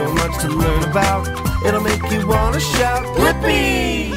so much to learn about. It'll make you wanna shout, Blippi!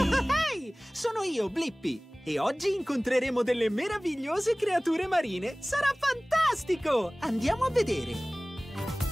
Ehi, sono io, Blippi. E oggi incontreremo delle meravigliose creature marine. Sarà fantastico! Andiamo a vedere.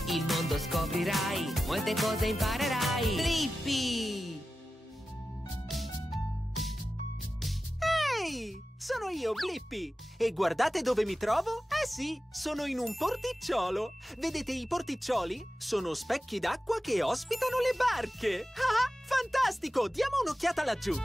Il mondo scoprirai, molte cose imparerai. Blippi! Ehi, sono io, Blippi. E guardate dove mi trovo? Eh sì, sono in un porticciolo. Vedete i porticcioli? Sono specchi d'acqua che ospitano le barche. Ah, fantastico! Diamo un'occhiata laggiù.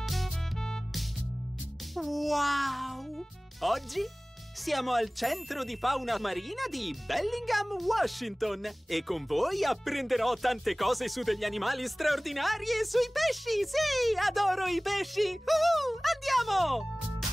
Wow! Oggi siamo al centro di fauna marina di Bellingham, Washington e con voi apprenderò tante cose su degli animali straordinari e sui pesci! Sì, adoro i pesci! Uh, andiamo!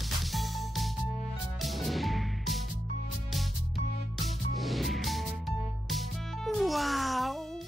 Wow!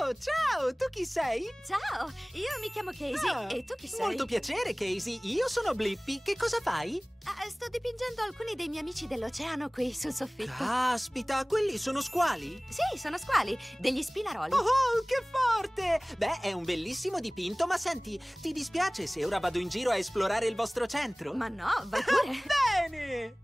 Oh, ciao! Tu chi sei? Ciao, io mi chiamo Casey Ah, e tu chi sei? Molto piacere, Casey. Io sono Blippi. Che cosa fai? Ah, sto dipingendo alcuni dei miei amici dell'oceano qui sul soffitto. Caspita, quelli sono squali? Sì, sono squali, degli spinaroli. Oh, oh, che forte! Beh, è un bellissimo dipinto, ma senti, ti dispiace se ora vado in giro a esplorare il vostro centro? Ma no, vai pure. Bene!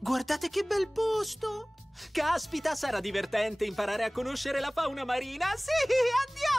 Guardate che bel posto! Caspita, sarà divertente imparare a conoscere la fauna marina! Sì,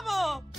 andiamo!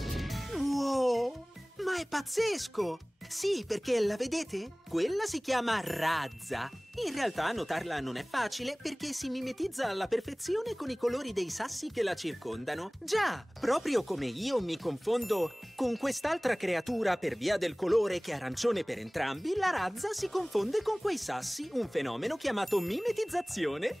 Wow! Ma è pazzesco! Sì, perché la vedete? Quella si chiama razza. In realtà notarla non è facile perché si mimetizza alla perfezione con i colori dei sassi che la circondano. Già, proprio come io mi confondo con quest'altra creatura per via del colore che è arancione per entrambi, la razza si confonde con quei sassi, un fenomeno chiamato mimetizzazione.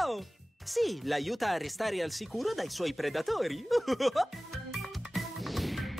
Wow! Sì, l'aiuta a restare al sicuro dai suoi predatori.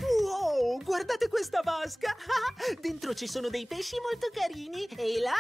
Wow, guardate questa vasca! Dentro ci sono dei pesci molto carini. E là,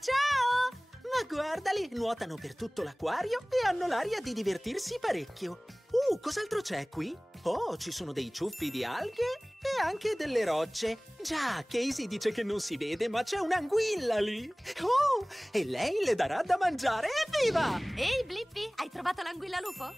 ciao! Ma guardali, nuotano per tutto l'acquario e hanno l'aria di divertirsi parecchio. Uh, cos'altro c'è qui? Oh, ci sono dei ciuffi di alghe e anche delle rocce. Già, Casey dice che non si vede, ma c'è un'anguilla lì. Oh, e lei le darà da mangiare. Evviva! Ehi, Blippi, hai trovato l'anguilla lupo?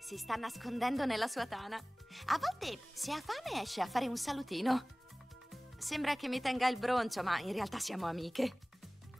Si sta nascondendo nella sua tana. A volte, se ha fame, esce a fare un salutino. Sembra che mi tenga il broncio, ma in realtà siamo amiche.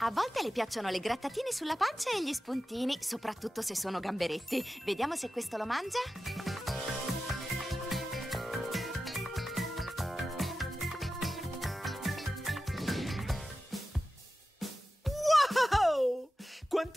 A volte le piacciono le grattatine sulla pancia e gli spuntini, soprattutto se sono gamberetti. Vediamo se questo lo mangia.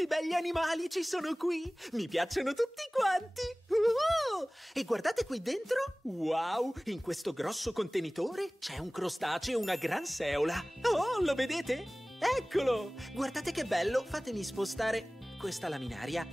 Quanti belli animali ci sono qui! Mi piacciono tutti quanti! Uh! E guardate qui dentro! Wow! In questo grosso contenitore c'è un crostaceo, una gran seola! Oh, lo vedete? Eccolo! Guardate che bello! Fatemi spostare questa laminaria.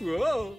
Wow!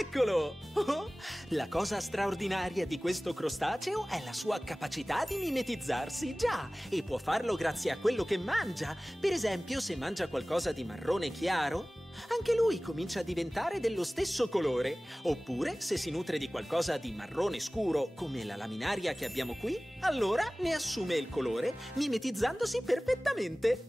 Eccolo! Oh, La cosa straordinaria di questo crostaceo è la sua capacità di mimetizzarsi, già, e può farlo grazie a quello che mangia. Per esempio, se mangia qualcosa di marrone chiaro, anche lui comincia a diventare dello stesso colore. Oppure, se si nutre di qualcosa di marrone scuro, come la laminaria che abbiamo qui, allora ne assume il colore, mimetizzandosi perfettamente.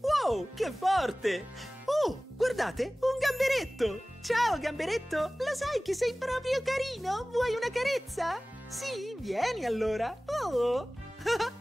Wow, che forte! Oh, guardate, un gamberetto! Ciao, gamberetto! Lo sai che sei proprio carino? Vuoi una carezza? Sì, vieni allora! Oh!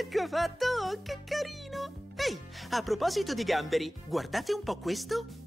ecco fatto! Che carino! Ehi, a proposito di gamberi, guardate un po' questo!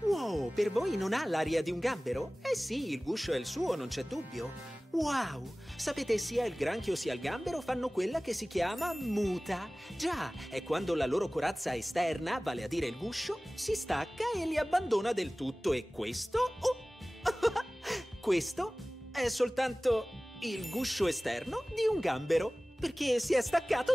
Wow, per voi non ha l'aria di un gambero? Eh sì, il guscio è il suo, non c'è dubbio. Wow! Sapete, sia il granchio sia il gambero fanno quella che si chiama muta. Già, è quando la loro corazza esterna, vale a dire il guscio, si stacca e li abbandona del tutto e questo... Oh! questo è soltanto il guscio esterno di un gambero, perché si è staccato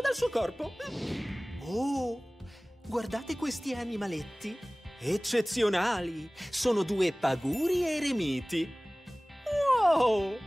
dal suo corpo. Oh! Guardate questi animaletti! Eccezionali! Sono due paguri eremiti. Wow!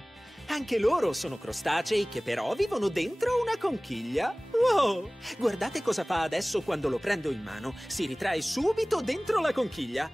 Anche loro sono crostacei che però vivono dentro una conchiglia. Wow! Guardate cosa fa adesso quando lo prendo in mano. Si ritrae subito dentro la conchiglia.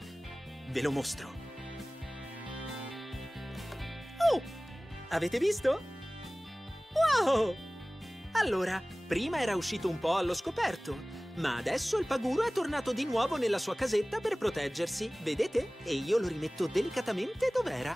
Ve lo mostro. Oh! Avete visto? Wow! Allora, prima era uscito un po' allo scoperto, Ma adesso il paguro è tornato di nuovo nella sua casetta per proteggersi, vedete? E io lo rimetto delicatamente dov'era.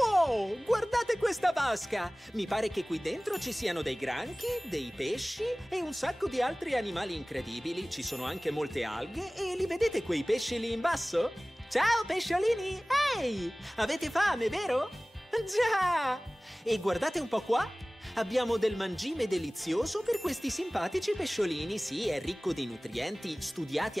Wow! Guardate questa vasca! Mi pare che qui dentro ci siano dei granchi, dei pesci e un sacco di altri animali incredibili. Ci sono anche molte alghe e li vedete quei pesci lì in basso? Ciao pesciolini! Ehi! Avete fame, vero? Già! E guardate un po' qua! Abbiamo del mangime delizioso per questi simpatici pesciolini. Sì, è ricco di nutrienti studiati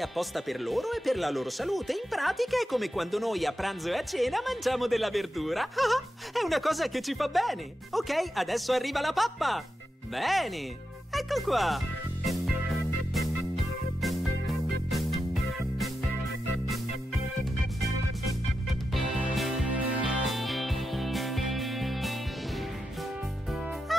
apposta per loro e per la loro salute. In pratica è come quando noi a pranzo e a cena mangiamo della verdura. è una cosa che ci fa bene. Ok, adesso arriva la pappa. Bene, ecco qua.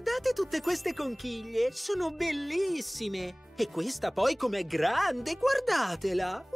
Guardate tutte queste conchiglie, sono bellissime! E questa poi com'è grande, guardatela!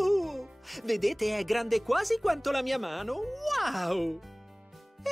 Uh! Vedete, è grande quasi quanto la mia mano! Wow!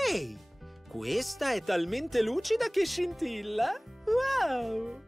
Ehi, questa è talmente lucida che scintilla! Wow!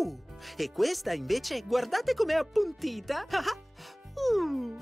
Uh! E questa invece, guardate com'è appuntita! uh!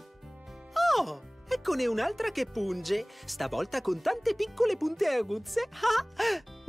Oh! Eccone un'altra che punge, stavolta con tante piccole punte aguzze. Ah!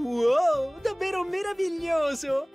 Wow, davvero meraviglioso!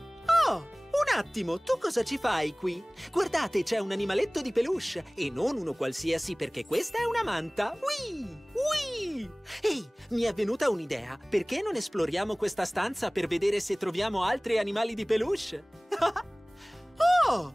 Oh, un attimo, tu cosa ci fai qui? Guardate, c'è un animaletto di peluche e non uno qualsiasi perché questa è una manta. Ui! Ui! Ehi, mi è venuta un'idea. Perché non esploriamo questa stanza per vedere se troviamo altri animali di peluche? oh!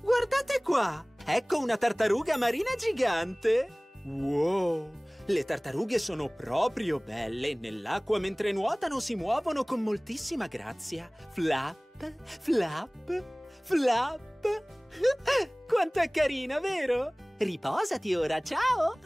Guardate qua! Ecco una tartaruga marina gigante! Wow! Le tartarughe sono proprio belle. Nell'acqua mentre nuotano si muovono con moltissima grazia. Flap, flap, flap. Quanto è carina, vero? Riposati ora, ciao!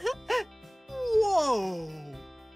Wow!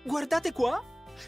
Guardate qua!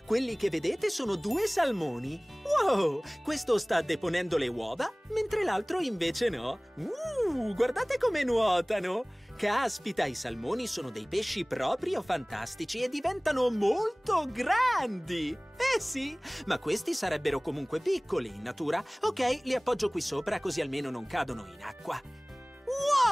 Quelli che vedete sono due salmoni. Wow! Questo sta deponendo le uova, mentre l'altro invece no. Uh, guardate come nuotano! Caspita, i salmoni sono dei pesci proprio fantastici e diventano molto grandi! Eh sì, ma questi sarebbero comunque piccoli in natura. Ok, li appoggio qui sopra così almeno non cadono in acqua.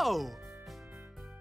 Wow!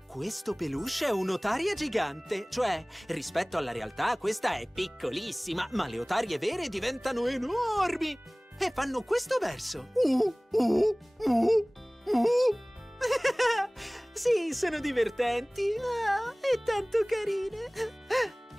Questo peluche è un'otaria gigante, cioè, rispetto alla realtà questa è piccolissima, ma le otarie vere diventano enormi e fanno questo verso. Uh, uh, uh, uh. sì, sono divertenti ah, e tanto carine.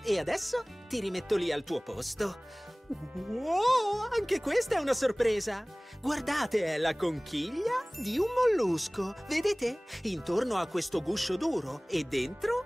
E adesso ti rimetto lì al tuo posto. Wow, anche questa è una sorpresa! Guardate, è la conchiglia di un mollusco. Vedete? Intorno a questo guscio duro e dentro...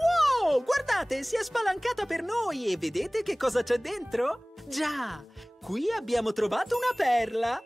Wow, guardate, si è spalancata per noi e vedete che cosa c'è dentro? Già, qui abbiamo trovato una perla!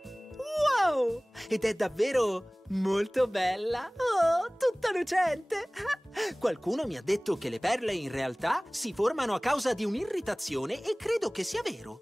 Wow! Ed è davvero molto bella! Oh, tutta lucente! Qualcuno mi ha detto che le perle in realtà si formano a causa di un'irritazione e credo che sia vero.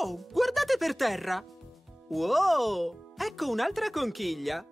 Wow! Guardate per terra! Wow! Ecco un'altra conchiglia!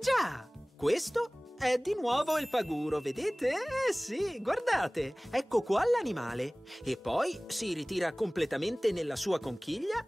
Già! Questo è di nuovo il paguro, vedete? Eh sì, guardate! Ecco qua l'animale. E poi si ritira completamente nella sua conchiglia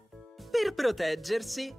per proteggersi.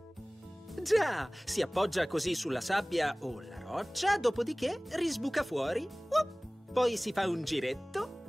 Già, si appoggia così sulla sabbia o la roccia, dopodiché risbuca fuori, uh, poi si fa un giretto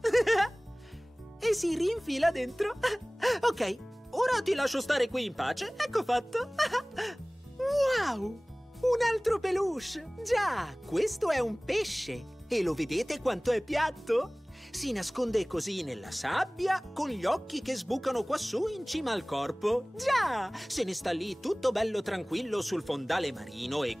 e si rinfila dentro. ok, ora ti lascio stare qui in pace, ecco fatto. wow, un altro peluche! Già, questo è un pesce e lo vedete quanto è piatto? Si nasconde così nella sabbia, con gli occhi che sbucano quassù in cima al corpo. Già! Se ne sta lì tutto bello tranquillo sul fondale marino e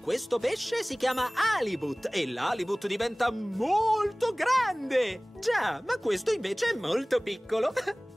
questo pesce si chiama Alibut e l'Alibut diventa molto grande! Già, ma questo invece è molto piccolo.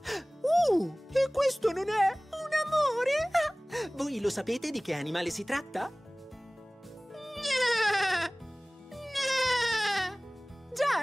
Uh, e questo non è un amore? Voi lo sapete di che animale si tratta?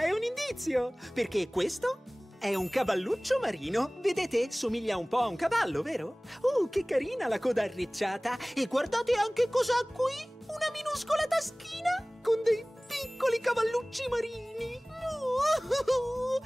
È un indizio! Perché questo è un cavalluccio marino. Vedete? Somiglia un po' a un cavallo, vero? Oh, che carina la coda arricciata! E guardate anche cos'ha qui! Una minuscola taschina con dei piccoli cavallucci marini! Oh,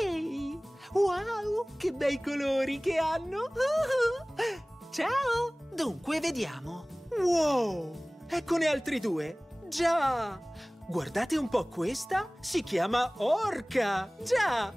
Ehi! Wow, che bei colori che hanno! Oh, ciao! Dunque, vediamo. Wow! Eccone altri due. Già! Guardate un po' questa. Si chiama Orca. Già!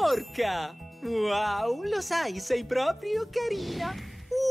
Orca! Wow! Lo sai, sei proprio carina.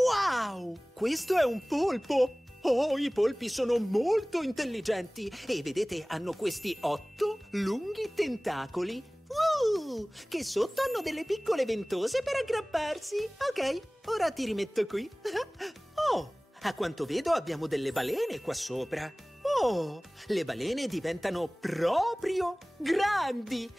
Wow! Questo è un polpo. Oh, i polpi sono molto intelligenti e vedete hanno questi otto lunghi tentacoli uh, che sotto hanno delle piccole ventose per aggrapparsi. Ok, ora ti rimetto qui. Oh, a quanto vedo abbiamo delle balene qua sopra. Oh, le balene diventano proprio grandi.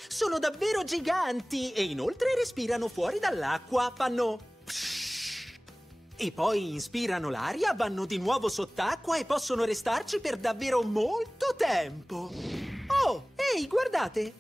Sono davvero giganti e inoltre respirano fuori dall'acqua. Fanno... E poi inspirano l'aria, vanno di nuovo sott'acqua e possono restarci per davvero molto tempo. Oh, ehi, guardate!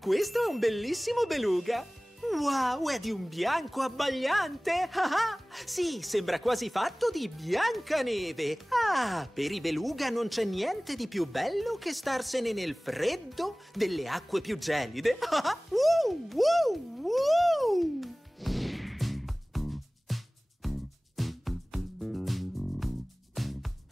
Questo è un bellissimo beluga. Wow, è di un bianco abbagliante! Ah, ah, sì, sembra quasi fatto di bianca neve. Ah, per i beluga non c'è niente di più bello che starsene nel freddo delle acque più gelide. Ah, uh, uh, uh.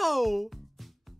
Wow!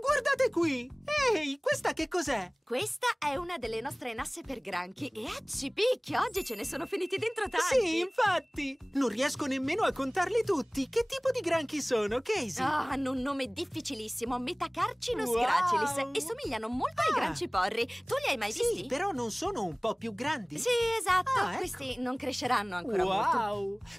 Guardate qui! Ehi, questa che cos'è? Questa è una delle nostre nasse per granchi e acci picchio, oggi ce ne sono finiti dentro tanti. Sì, infatti! Non riesco nemmeno a contarli tutti. Che tipo di granchi sono, Casey? Oh, hanno un nome difficilissimo, Metacarcinus Wow. gracilis e somigliano molto ai Ah. granci porri. Tu li hai mai sì, però non sono un po' più grandi? Sì, esatto. Ah, ecco. Questi non cresceranno ancora molto. Wow!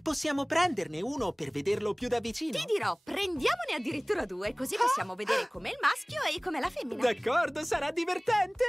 Possiamo prenderne uno per vederlo più da vicino? Ti dirò, prendiamone addirittura due, così possiamo vedere com'è il maschio e com'è la femmina. D'accordo, sarà divertente!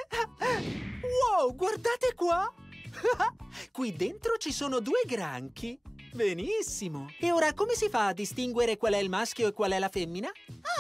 Wow, guardate qua! Qui dentro ci sono due granchi. Benissimo! E ora come si fa a distinguere qual è il maschio e qual è la femmina?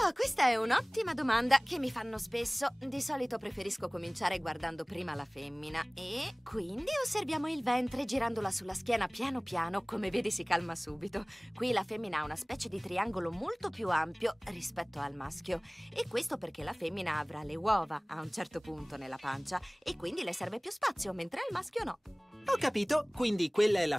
Ah, questa è un'ottima domanda che mi fanno spesso. Di solito preferisco cominciare guardando prima la femmina e quindi osserviamo il ventre girandola sulla schiena piano piano, come vedi si calma subito. Qui la femmina ha una specie di triangolo molto più ampio rispetto al maschio e questo perché la femmina avrà le uova a un certo punto nella pancia e quindi le serve più spazio, mentre al maschio no. Ho capito, quindi quella è la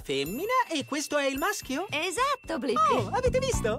femmina e questo è il maschio? Esatto, Blippi. Oh, avete visto?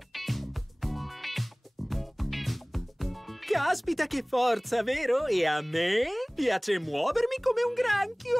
Caspita che forza, vero? E a me piace muovermi come un granchio.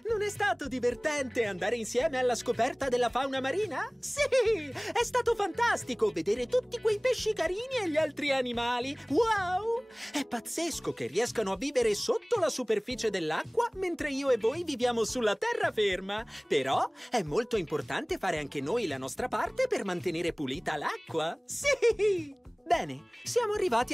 Non è stato divertente andare insieme alla scoperta della fauna marina? Sì! È stato fantastico vedere tutti quei pesci carini e gli altri animali. Wow! È pazzesco che riescano a vivere sotto la superficie dell'acqua mentre io e voi viviamo sulla terraferma. Però è molto importante fare anche noi la nostra parte per mantenere pulita l'acqua. Sì! Bene, siamo arrivati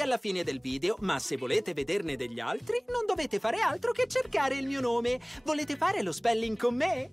alla fine del video, ma se volete vederne degli altri, non dovete fare altro che cercare il mio nome. Volete fare lo spelling con me?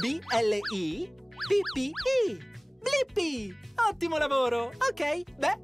B-L-I P-P-I Blippi! Ottimo lavoro! Ok, beh,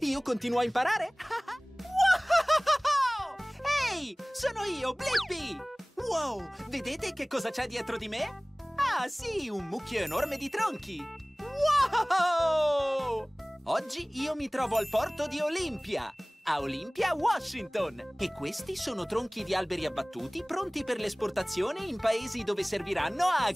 io continuo a imparare. Ehi, sono io, Blippi! Wow, vedete che cosa c'è dietro di me? Ah, sì, un mucchio enorme di tronchi! Wow! Oggi io mi trovo al porto di Olympia, a Olympia, Washington. E questi sono tronchi di alberi abbattuti pronti per l'esportazione in paesi dove serviranno a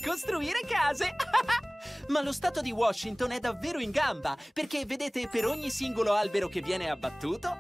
costruire case. Ma lo stato di Washington è davvero in gamba, perché vedete, per ogni singolo albero che viene abbattuto,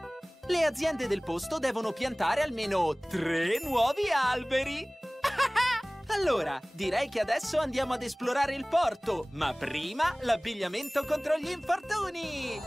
le aziende del posto devono piantare almeno tre nuovi alberi. Allora, direi che adesso andiamo ad esplorare il porto, ma prima l'abbigliamento contro gli infortuni!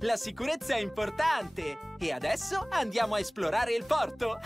La sicurezza è importante e adesso andiamo a esplorare il porto!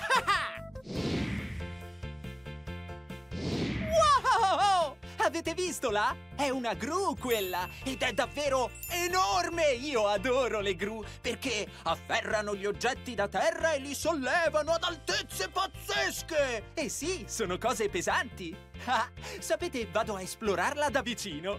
wow! Avete visto là? È una gru quella ed è davvero enorme! Io adoro le gru perché afferrano gli oggetti da terra e li sollevano ad altezze pazzesche! E sì, sono cose pesanti! Ah, sapete, vado a esplorarla da vicino!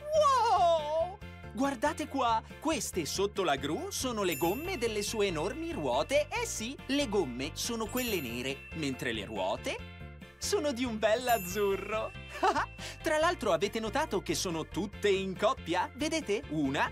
Wow! Guardate qua, queste sotto la gru sono le gomme delle sue enormi ruote. Eh sì, le gomme sono quelle nere, mentre le ruote sono di un bel azzurro. Tra l'altro avete notato che sono tutte in coppia? Vedete? Una,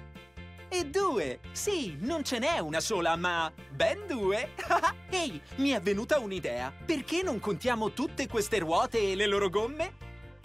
e due. Sì, non ce n'è una sola, ma ben due. Ehi, mi è venuta un'idea. Perché non contiamo tutte queste ruote e le loro gomme?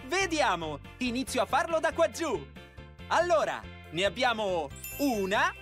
Vediamo. Inizio a farlo da qua giù. Allora, ne abbiamo una,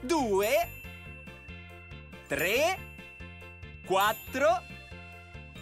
due, tre, quattro,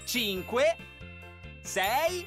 cinque, sei,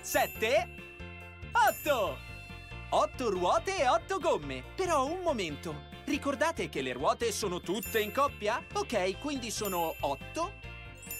sette, otto. Otto ruote e otto gomme. Però un momento. Ricordate che le ruote sono tutte in coppia? Ok, quindi sono otto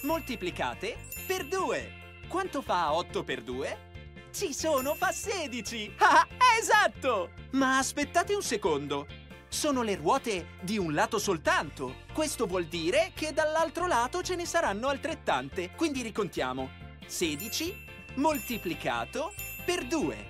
moltiplicate per due. Quanto fa 8 per 2? Ci sono, fa 16! Ah, esatto! Ma aspettate un secondo. Sono le ruote di un lato soltanto. Questo vuol dire che dall'altro lato ce ne saranno altrettante. Quindi ricontiamo. 16 moltiplicato per 2.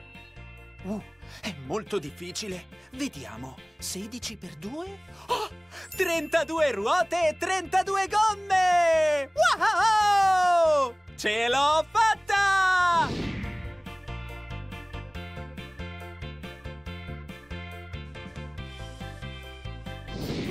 Uh, è molto difficile. Vediamo. 16 per 2? Oh, 32 ruote e 32 gomme! Wow! Ce l'ho fatta!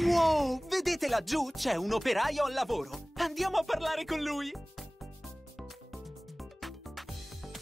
Wow, vedete laggiù? C'è un operaio al lavoro. Andiamo a parlare con lui.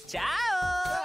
Ciao!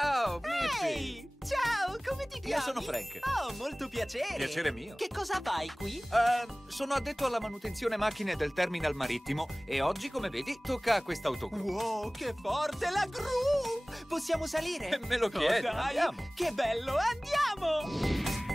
Ciao, Blippi! Ehi! Ciao, come ti chiami? Io sono Frank. Oh, molto piacere. Piacere mio. Che cosa fai qui? Eh, sono addetto alla manutenzione macchine del terminal marittimo e oggi, come vedi, tocca a quest'autogru. Wow, che forte la gru! Possiamo salire? Me lo chiedi, Oh, dai, andiamo. Che bello, andiamo!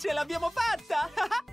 Ce l'abbiamo fatta!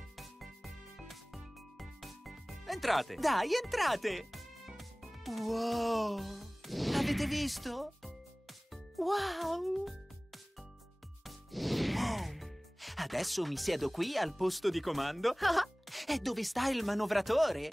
Entrate. Dai, entrate! Wow! Avete visto? Wow! Wow! Adesso mi siedo qui al posto di comando. E dove sta il manovratore?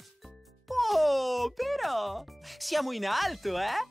Oh, però! Siamo in alto, eh?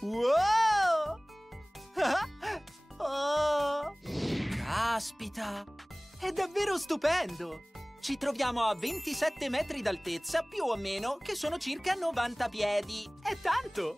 Wow! Oh! Caspita! È davvero stupendo! Ci troviamo a 27 metri d'altezza, più o meno, che sono circa 90 piedi. È tanto!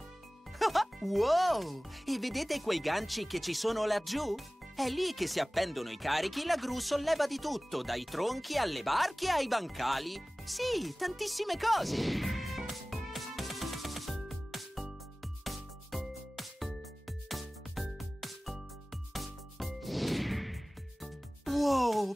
wow! E vedete quei ganci che ci sono laggiù? È lì che si appendono i carichi, la gru solleva di tutto, dai tronchi alle barche ai bancali. Sì, tantissime cose!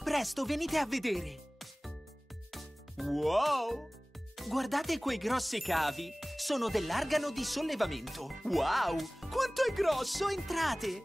Presto, venite a vedere! Wow! Guardate quei grossi cavi! Sono dell'argano di sollevamento! Wow! Quanto è grosso! Entrate!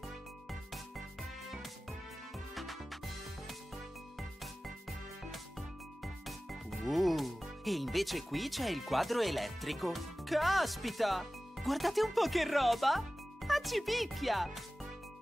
Uh, e invece qui c'è il quadro elettrico! Caspita! Guardate un po' che roba! Ah, ci picchia!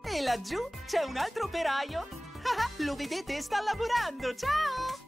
E laggiù c'è un altro operaio! Ah, Lo vedete? Sta lavorando! Ciao!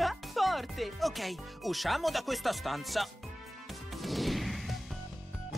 Ah, Forte! Ok, usciamo da questa stanza.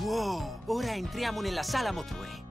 Wow! Ora entriamo nella sala motore.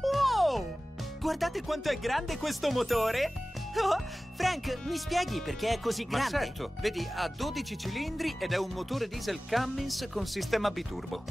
Wow! Guardate quanto è grande questo motore! Oh, Frank, mi spieghi perché è così Ma grande? certo, vedi, ha 12 cilindri ed è un motore diesel Cummins con sistema biturbo.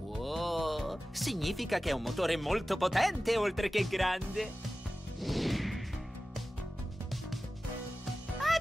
Wow! Significa che è un motore molto potente oltre che grande.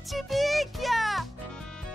Ci picchia!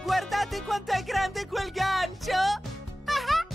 Guardate quanto è grande quel gancio! Ah!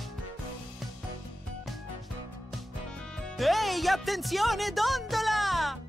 Ehi, attenzione, dondola!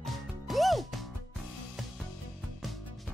Uh!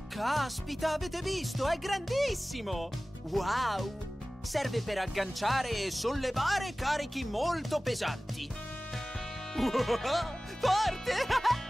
Caspita, avete visto? È grandissimo! Wow! Serve per agganciare e sollevare carichi molto pesanti. Wow, Forte!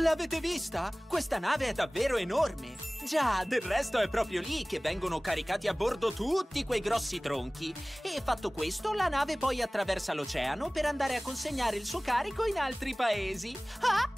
L'avete vista? Questa nave è davvero enorme! Già, del resto è proprio lì che vengono caricati a bordo tutti quei grossi tronchi. E fatto questo, la nave poi attraversa l'oceano per andare a consegnare il suo carico in altri paesi. Ah!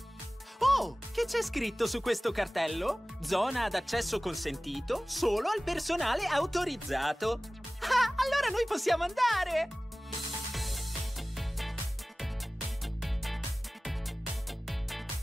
Oh, che c'è scritto su questo cartello? Zona ad accesso consentito solo al personale autorizzato. Ah, allora noi possiamo andare!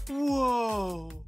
Wow!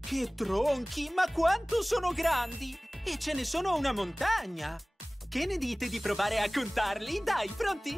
Che tronchi, ma quanto sono grandi! E ce ne sono una montagna! Che ne dite di provare a contarli? Dai, pronti?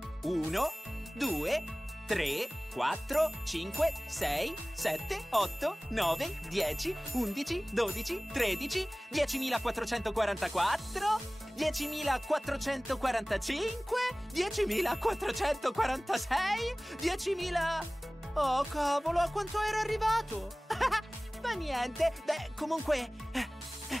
Uno, due, tre, quattro, cinque, sei, sette, otto, nove, dieci, undici, dodici, tredici, diecimilaquattrocentoquarantaquattro, diecimilaquattrocentoquarantacinque, diecimilaquattrocentoquarantasei, diecimila... Oh, cavolo, a quanto ero arrivato? Ma niente, beh, comunque... eh, eh,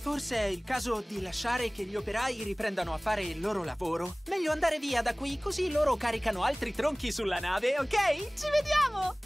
Forse è il caso di lasciare che gli operai riprendano a fare il loro lavoro. Meglio andare via da qui, così loro caricano altri tronchi sulla nave, ok? Ci vediamo!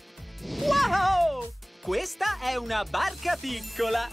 Wow! Questa è una barca piccola!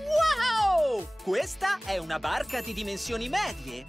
wow! Questa è una barca di dimensioni medie!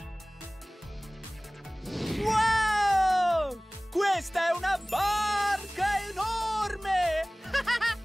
Wow! Questa è una barca enorme!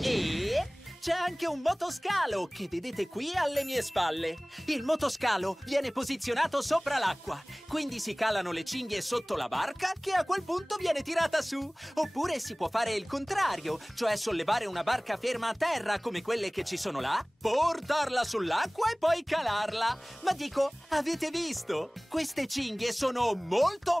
E c'è anche un motoscalo che vedete qui alle mie spalle. Il motoscalo viene posizionato sopra l'acqua, quindi si calano le cinghie sotto la barca che a quel punto viene tirata su. Oppure si può fare il contrario, cioè sollevare una barca ferma a terra come quelle che ci sono là, portarla sull'acqua e poi calarla. Ma dico, avete visto? Queste cinghie sono molto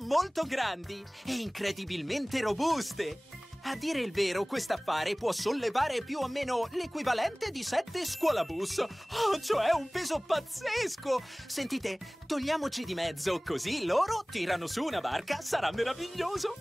molto grandi e incredibilmente robuste. A dire il vero, quest'affare può sollevare più o meno l'equivalente di sette scuolabus. Oh, cioè un peso pazzesco! Sentite, togliamoci di mezzo, così loro tirano su una barca, sarà meraviglioso!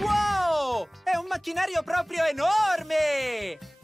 Wow! È un macchinario proprio enorme!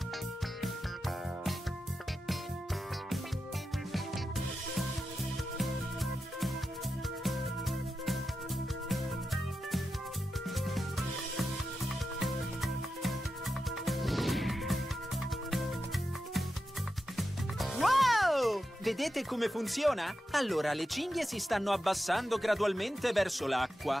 Vedete come funziona? Allora le cinghie si stanno abbassando gradualmente verso l'acqua.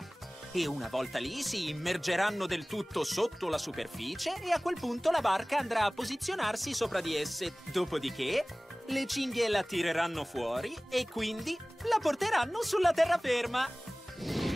E una volta lì si immergeranno del tutto sotto la superficie e a quel punto la barca andrà a posizionarsi sopra di esse. Dopodiché le cinghie la tireranno fuori e quindi la porteranno sulla terraferma.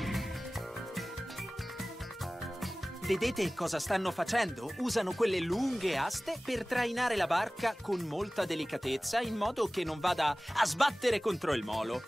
Vedete cosa stanno facendo? Usano quelle lunghe aste per trainare la barca con molta delicatezza in modo che non vada a sbattere contro il molo.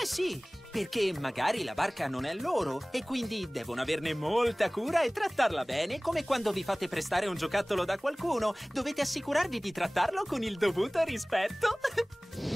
Eh sì, perché magari la barca non è loro e quindi devono averne molta cura e trattarla bene come quando vi fate prestare un giocattolo da qualcuno. Dovete assicurarvi di trattarlo con il dovuto rispetto.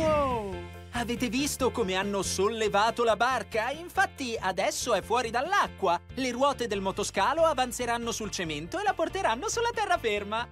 Wow! Avete visto come hanno sollevato la barca? Infatti adesso è fuori dall'acqua. Le ruote del motoscalo avanzeranno sul cemento e la porteranno sulla terraferma.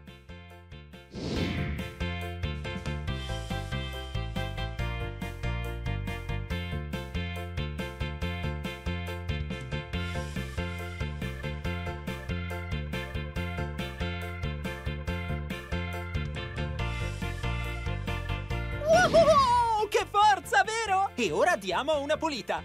Wow, che forza, vero? E ora diamo una pulita.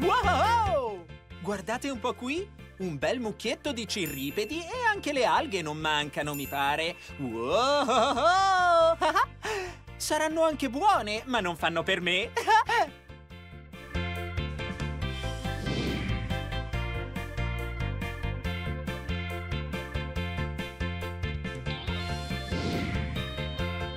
Wow! Guardate un po' qui. Un bel mucchietto di cirripedi e anche le alghe non mancano, mi pare. Wow! Saranno anche buone, ma non fanno per me.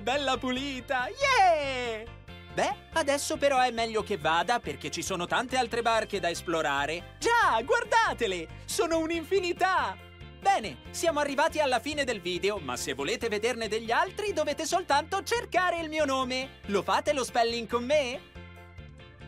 bella pulita! Yeah! Beh, adesso però è meglio che vada perché ci sono tante altre barche da esplorare. Già, guardatele! Sono un'infinità! Bene, siamo arrivati alla fine del video, ma se volete vederne degli altri dovete soltanto cercare il mio nome. Lo fate lo spelling con me?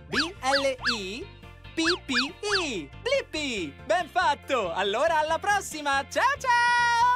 B-L-I P-P-I Blippi! Ben fatto! Allora alla prossima! Ciao ciao!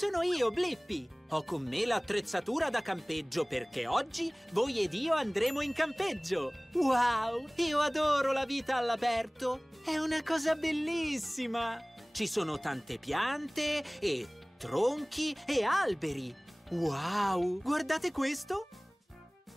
Sono io, Blippi. Ho con me l'attrezzatura da campeggio perché oggi voi ed io andremo in campeggio. Wow, io adoro la vita all'aperto. È una cosa bellissima. Ci sono tante piante e tronchi e alberi. Wow, guardate questo.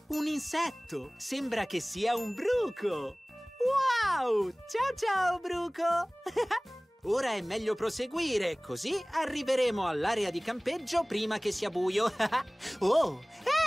Un insetto. Sembra che sia un bruco. Wow! Ciao ciao, bruco! Ora è meglio proseguire, così arriveremo all'area di campeggio prima che sia buio. oh,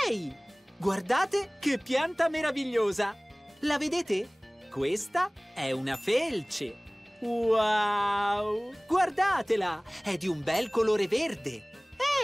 ehi! Guardate che pianta meravigliosa! La vedete? Questa è una felce. Wow! Guardatela! È di un bel colore verde.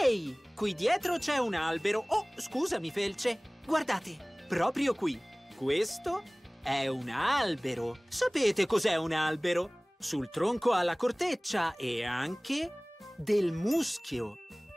Ehi! Qui dietro c'è un albero. Oh, scusami, felce. Guardate, proprio qui. Questo è un albero. Sapete cos'è un albero? Sul tronco ha la corteccia e anche del muschio.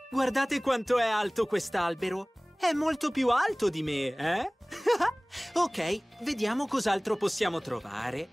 Guardate quanto è alto quest'albero. È molto più alto di me, eh? ok, vediamo cos'altro possiamo trovare.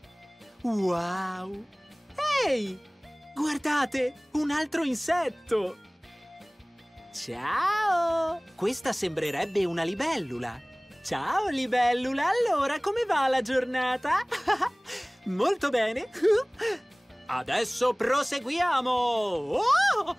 Wow! Ehi! Guardate, un altro insetto! Ciao! Questa sembrerebbe una libellula. Ciao, libellula! Allora, come va la giornata? Molto bene! Adesso proseguiamo! Oh! Oh!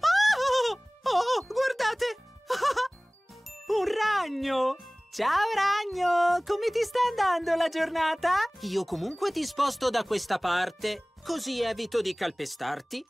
Oh! oh guardate! Un ragno! Ciao ragno! Come ti sta andando la giornata? Io comunque ti sposto da questa parte, così evito di calpestarti.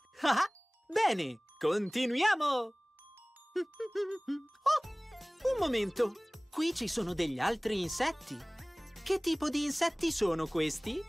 Bene, continuiamo! Oh, un momento! Qui ci sono degli altri insetti. Che tipo di insetti sono questi?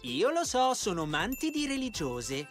Io lo so, sono mantidi religiose.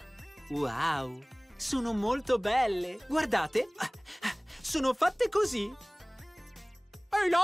Wow! Sono molto belle! Guardate! Sono fatte così! Ehi là!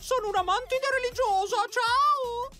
Sono una mantide religiosa! Ciao!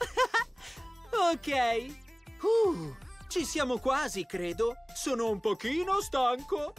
ok! Uh, ci siamo quasi, credo! Sono un pochino stanco!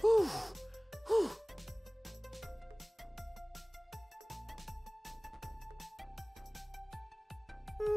Uh, uh.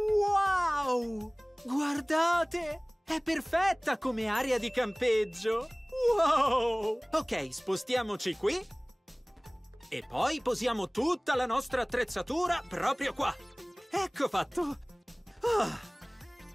Wow! Guardate! È perfetta come area di campeggio! Wow! Ok, spostiamoci qui. E poi posiamo tutta la nostra attrezzatura proprio qua. Ecco fatto! Ah,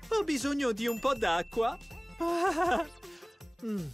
ho bisogno di un po' d'acqua. Ah, mm.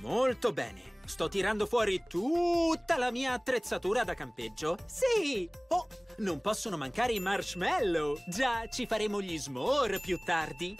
Molto bene. Sto tirando fuori tutta la mia attrezzatura da campeggio. Sì! Oh, non possono mancare i marshmallow! Già, ci faremo gli s'more più tardi!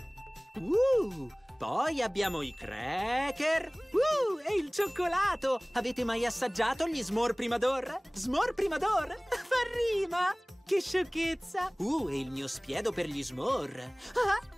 Uh! Poi abbiamo i cracker! Uh! E il cioccolato! Avete mai assaggiato gli s'more prima d'ora? S'more prima d'ora? Fa rima! Che sciocchezza! Uh, e il mio spiedo per gli s'more! Ah!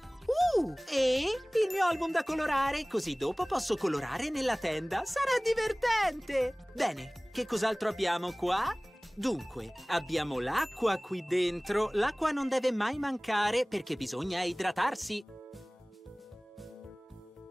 Uh! E il mio album da colorare, così dopo posso colorare nella tenda! Sarà divertente! Bene, che cos'altro abbiamo qua? Dunque, abbiamo l'acqua qui dentro. L'acqua non deve mai mancare perché bisogna idratarsi.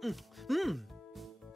Mm, mm.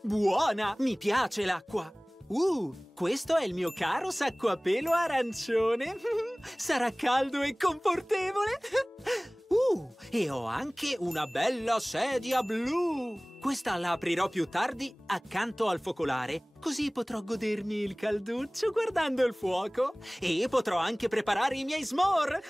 Buona! Mi piace l'acqua! Uh, questo è il mio caro sacco a pelo arancione. Sarà caldo e confortevole. Uh, e ho anche una bella sedia blu. Questa la aprirò più tardi accanto al focolare, così potrò godermi il calduccio guardando il fuoco e potrò anche preparare i miei s'more.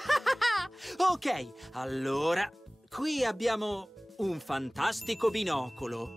ok, allora, qui abbiamo un fantastico binocolo.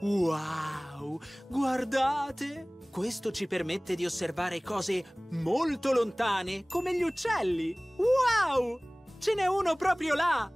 Wow, guardate! Questo ci permette di osservare cose molto lontane, come gli uccelli. Wow! Ce n'è uno proprio là!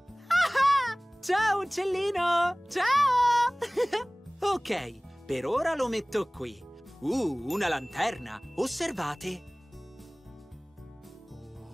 Ciao, uccellino! Ciao! ok, per ora lo metto qui. Uh, una lanterna! Osservate!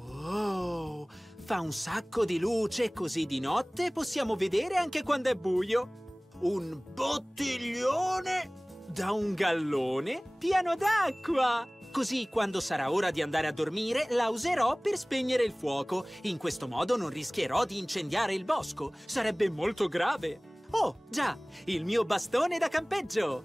Wow! Fa un sacco di luce, così di notte possiamo vedere anche quando è buio. Un bottiglione da un gallone pieno d'acqua! Così quando sarà ora di andare a dormire la userò per spegnere il fuoco. In questo modo non rischierò di incendiare il bosco. Sarebbe molto grave. Oh, già, il mio bastone da campeggio!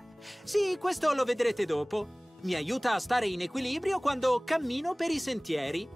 sì, questo lo vedrete dopo. Mi aiuta a stare in equilibrio quando cammino per i sentieri.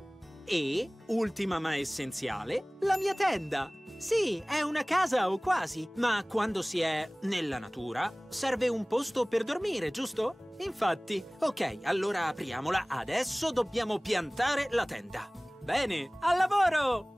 E, ultima ma essenziale, la mia tenda. Sì, è una casa o quasi, ma quando si è nella natura serve un posto per dormire, giusto? Infatti, ok, allora apriamola. Adesso dobbiamo piantare la tenda. Bene, al lavoro!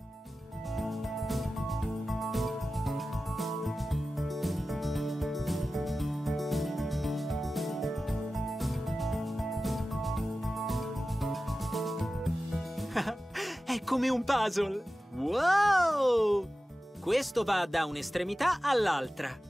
Come un puzzle! Wow! Questo va da un'estremità all'altra.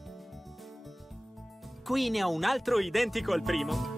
Qui ne ho un altro identico al primo.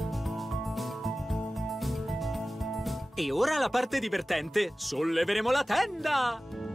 E ora la parte divertente. Solleveremo la tenda!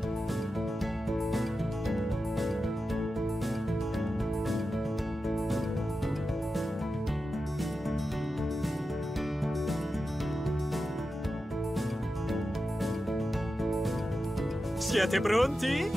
Siete pronti?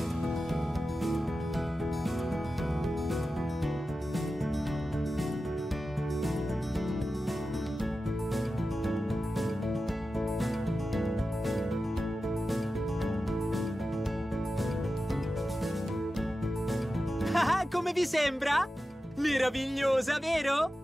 Ah, come vi sembra? Meravigliosa, vero?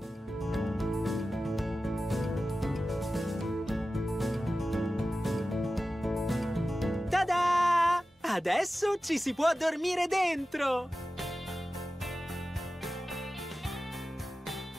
Adesso ci si può dormire dentro!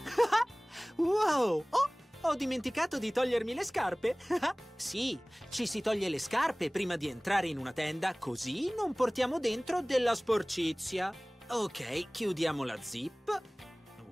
wow! Oh, ho dimenticato di togliermi le scarpe! sì, ci si toglie le scarpe prima di entrare in una tenda, così non portiamo dentro della sporcizia. Ok, chiudiamo la zip.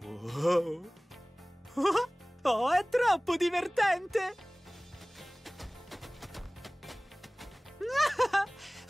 Wow! Oh, è troppo divertente!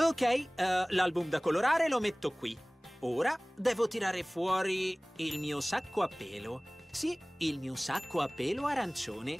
Ok, eh, l'album da colorare lo metto qui. Ora devo tirare fuori il mio sacco a pelo. Sì, il mio sacco a pelo arancione.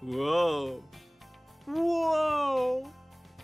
Wow! Wow!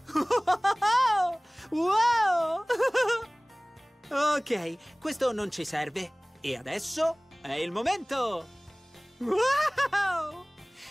wow! ok, questo non ci serve. E adesso è il momento! Wow!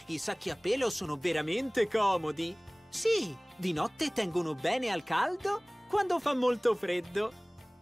I sacchi a pelo sono veramente comodi. Sì, di notte tengono bene al caldo quando fa molto freddo.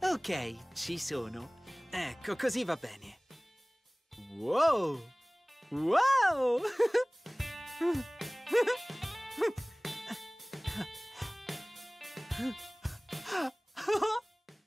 Ok, ci sono. Ecco, così va bene. Wow! Wow!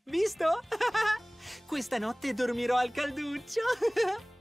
Visto? Questa notte dormirò al calduccio.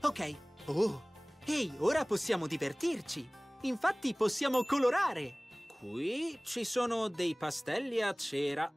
ok. Oh. Ehi, ora possiamo divertirci. Infatti possiamo colorare. Qui ci sono dei pastelli a cera.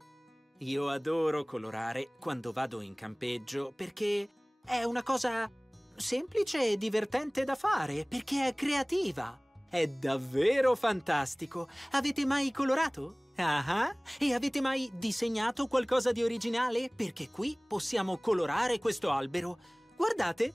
Io adoro colorare quando vado in campeggio perché è una cosa semplice e divertente da fare, perché è creativa. È davvero fantastico. Avete mai colorato? Ah, e avete mai disegnato qualcosa di originale? Perché qui possiamo colorare questo albero. Guardate,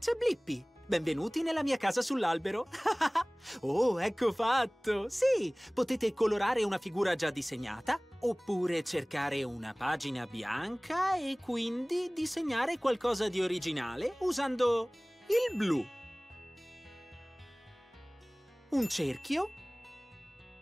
c'è Blippi. Benvenuti nella mia casa sull'albero. oh, ecco fatto! Sì, potete colorare una figura già disegnata, oppure cercare una pagina bianca e quindi disegnare qualcosa di originale usando il blu. Un cerchio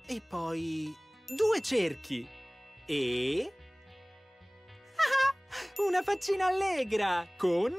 e poi due cerchi e... una faccina allegra con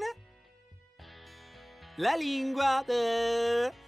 la lingua.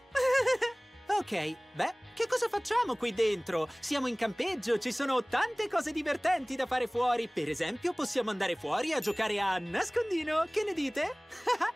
Ok, beh, che cosa facciamo qui dentro? Siamo in campeggio, ci sono tante cose divertenti da fare fuori. Per esempio, possiamo andare fuori a giocare a nascondino. Che ne dite?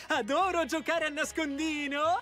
Adoro giocare a nascondino!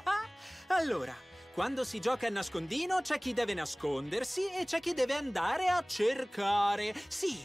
allora, quando si gioca a nascondino c'è chi deve nascondersi e c'è chi deve andare a cercare. Sì,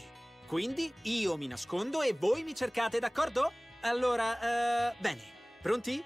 quindi io mi nascondo e voi mi cercate, d'accordo? Allora, eh, bene, pronti?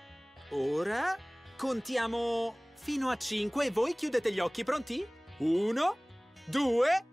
Ora contiamo fino a 5 e voi chiudete gli occhi, pronti? Uno, due,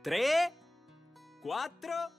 tre, quattro,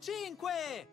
cinque!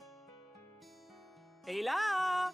E là?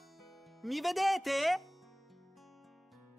Mi vedete?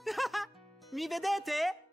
Mi vedete?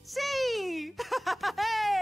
Sì!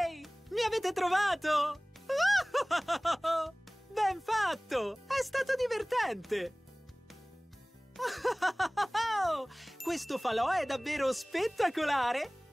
Ehi! Mi avete trovato! Ben fatto! È stato divertente! questo falò è davvero spettacolare!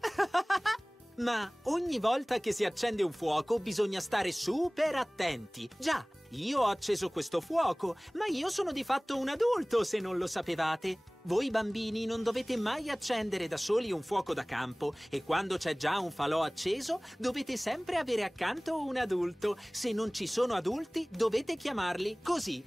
Ma ogni volta che si accende un fuoco bisogna stare super attenti. Già, io ho acceso questo fuoco, ma io sono di fatto un adulto, se non lo sapevate. Voi bambini non dovete mai accendere da soli un fuoco da campo e quando c'è già un falò acceso dovete sempre avere accanto un adulto. Se non ci sono adulti dovete chiamarli così.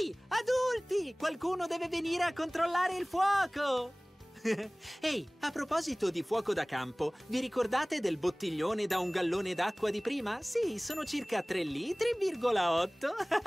Ehi, adulti! Qualcuno deve venire a controllare il fuoco! Ehi, a proposito di fuoco da campo, vi ricordate del bottiglione da un gallone d'acqua di prima? Sì, sono circa 3 litri,8.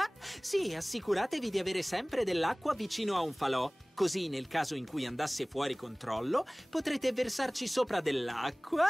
sì, assicuratevi di avere sempre dell'acqua vicino a un falò. Così, nel caso in cui andasse fuori controllo, potrete versarci sopra dell'acqua.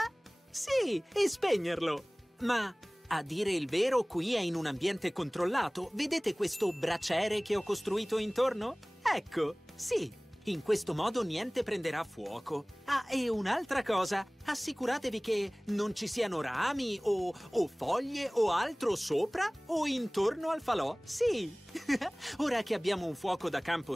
Sì, e spegnerlo. Ma a dire il vero, qui è in un ambiente controllato. Vedete questo braciere che ho costruito intorno? Ecco, sì, in questo modo niente prenderà fuoco. Ah, e un'altra cosa, assicuratevi che non ci siano rami o, o foglie o altro sopra o intorno al falò. Sì! Ora che abbiamo un fuoco da campo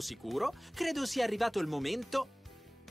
sicuro, credo sia arrivato il momento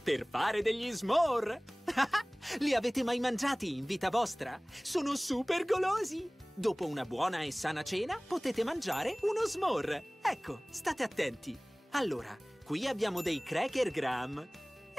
per fare degli s'more. Li avete mai mangiati in vita vostra? Sono super golosi! Dopo una buona e sana cena potete mangiare uno s'more. Ecco, state attenti. Allora, qui abbiamo dei cracker gram.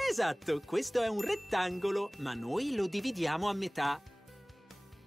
Esatto, questo è un rettangolo, ma noi lo dividiamo a metà.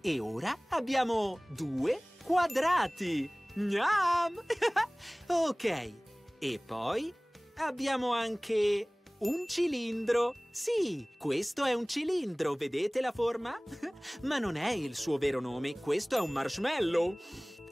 E ora abbiamo due quadrati. Gnam! ok, e poi abbiamo anche un cilindro. Sì, questo è un cilindro, vedete la forma? ma non è il suo vero nome, questo è un marshmallow.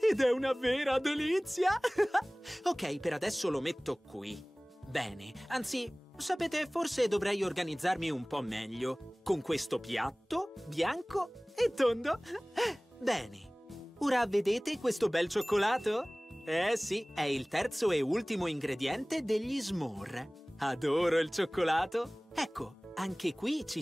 Ed è una vera delizia! ok, per adesso lo metto qui. Bene, anzi, sapete, forse dovrei organizzarmi un po' meglio. Con questo piatto, bianco e tondo. Bene, ora vedete questo bel cioccolato? Eh sì, è il terzo e ultimo ingrediente degli s'more. Adoro il cioccolato. Ecco, anche qui ci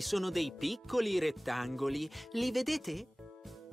sono dei piccoli rettangoli. Li vedete?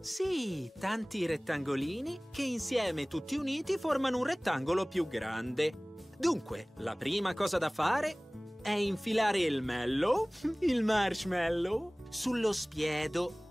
Sì, tanti rettangolini che insieme tutti uniti formano un rettangolo più grande. Dunque, la prima cosa da fare è infilare il mellow, il marshmallow, sullo spiedo.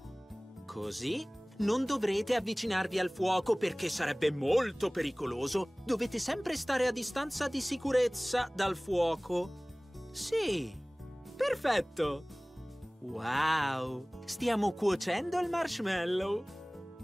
Così non dovrete avvicinarvi al fuoco perché sarebbe molto pericoloso. Dovete sempre stare a distanza di sicurezza dal fuoco. Sì, perfetto. Wow, stiamo cuocendo il marshmallow.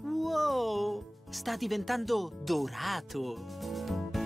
Wow, sta diventando dorato.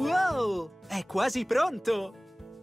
Wow! È quasi pronto!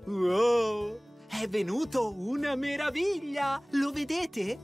Wow! È venuto una meraviglia! Lo vedete?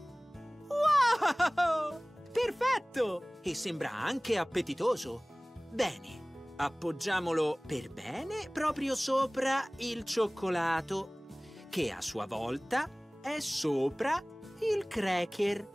Wow! Perfetto! E sembra anche appetitoso. Bene, appoggiamolo per bene proprio sopra il cioccolato, che a sua volta è sopra il cracker.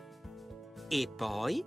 E poi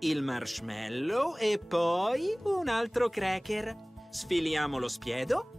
il marshmallow e poi un altro cracker. Sfiliamo lo spiedo.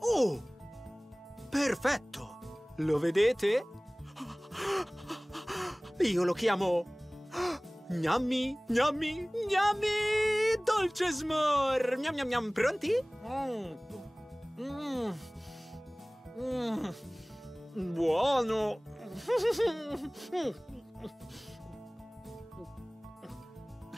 Oh! Perfetto! Lo vedete? Io lo chiamo... Gnammi, gnammi, gnammi! Dolce s'more! Gnam gnam gnam, pronti? Mm. Mm. Mm. Buono!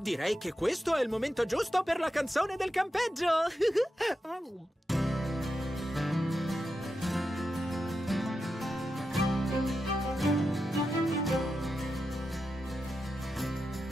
Direi che questo è il momento giusto per la canzone del campeggio!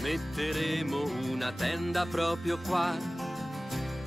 Metteremo una tenda proprio qua,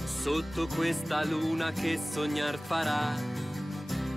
sotto questa luna che sognar farà.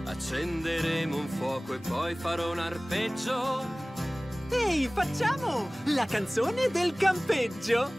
Accenderemo un fuoco e poi farò un arpeggio Ehi, facciamo la canzone del campeggio!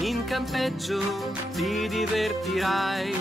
In campeggio ti divertirai,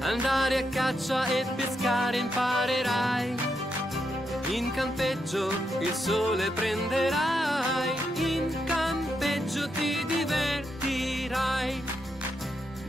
andare a caccia e pescare imparerai. In campeggio il sole prenderai, in campeggio ti divertirai.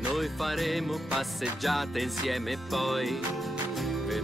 Noi faremo passeggiate insieme poi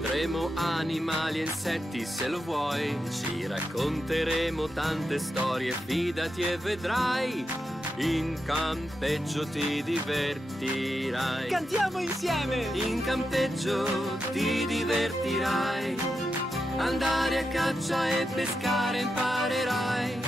Vedremo animali e insetti se lo vuoi, ci racconteremo tante storie, fidati e vedrai. In campeggio ti divertirai. Cantiamo insieme! In campeggio ti divertirai. Andare a caccia e pescare imparerai.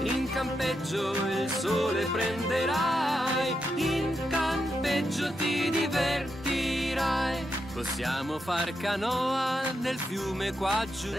In campeggio il sole prenderai. In campeggio ti divertirai. Possiamo far canoa nel fiume qua giù.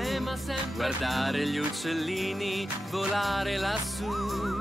Guardare gli uccellini volare lassù.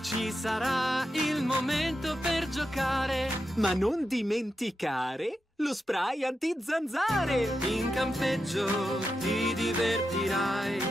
Ci sarà il momento per giocare. Ma non dimenticare lo spray anti-zanzare! In campeggio ti divertirai.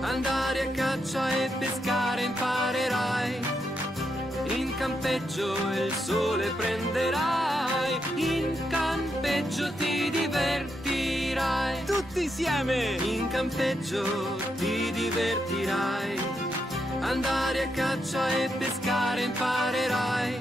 Andare a caccia e pescare imparerai. In campeggio il sole prenderai. In campeggio ti divertirai. Tutti insieme! In campeggio ti divertirai. Andare a caccia e pescare imparerai.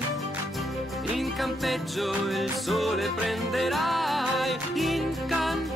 In campeggio il sole prenderai. In campeggio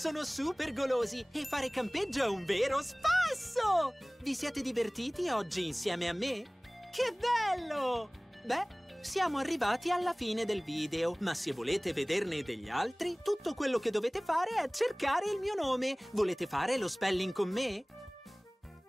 sono super golosi e fare campeggio è un vero spasso! Vi siete divertiti oggi insieme a me? Che bello! Beh, siamo arrivati alla fine del video, ma se volete vederne degli altri, tutto quello che dovete fare è cercare il mio nome. Volete fare lo spelling con me?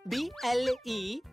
B-L-I-P-P-I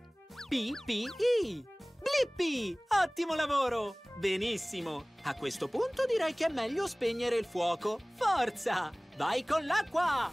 Blippi! Ottimo lavoro! Benissimo! A questo punto direi che è meglio spegnere il fuoco. Forza! Vai con l'acqua!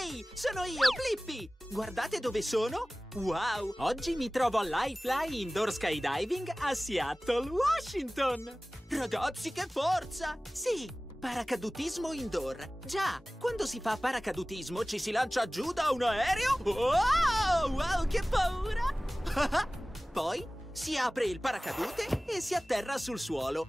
Ehi, sono io, Blippi! Guardate dove sono? Wow! Oggi mi trovo all'Highfly Indoor Skydiving a Seattle, Washington! Ragazzi, che forza! Sì, paracadutismo indoor. Già, quando si fa paracadutismo ci si lancia giù da un aereo? Wow! Wow, che paura! Poi si apre il paracadute e si atterra sul suolo.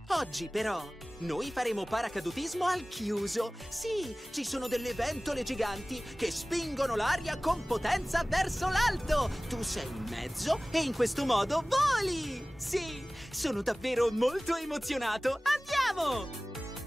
Oggi però noi faremo paracadutismo al chiuso. Sì, ci sono delle ventole giganti che spingono l'aria con potenza verso l'alto. Tu sei in mezzo e in questo modo voli. Sì, sono davvero molto emozionato. Andiamo!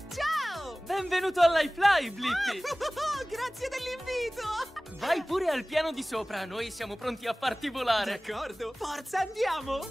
Ciao! Benvenuto all'Highfly, Blippi! Grazie dell'invito! Vai pure al piano di sopra, noi siamo pronti a farti volare! D'accordo, forza andiamo!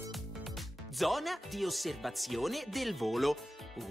Zona di osservazione del volo.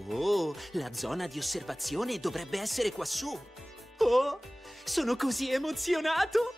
Oh, la zona di osservazione dovrebbe essere quassù. Oh, sono così emozionato!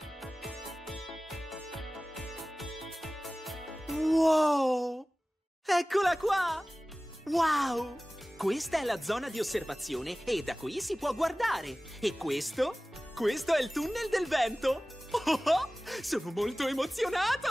Wow! Eccola qua! Wow! Questa è la zona di osservazione e da qui si può guardare. E questo? Questo è il tunnel del vento. Oh, oh, sono molto emozionato!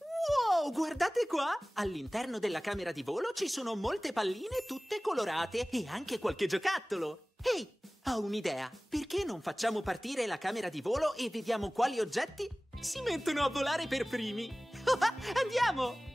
Wow, guardate qua! All'interno della camera di volo ci sono molte palline tutte colorate e anche qualche giocattolo. Ehi, ho un'idea. Perché non facciamo partire la camera di volo e vediamo quali oggetti si mettono a volare per primi? Andiamo!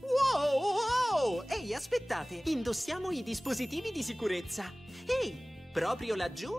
Wow, wow! Ehi, aspettate! Indossiamo i dispositivi di sicurezza. Ehi, proprio laggiù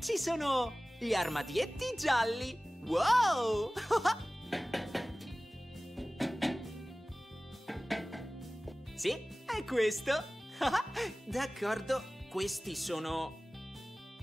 ci sono gli armadietti gialli. Wow! sì, è questo. D'accordo, questi sono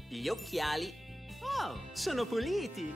gli occhiali. Oh, sono puliti.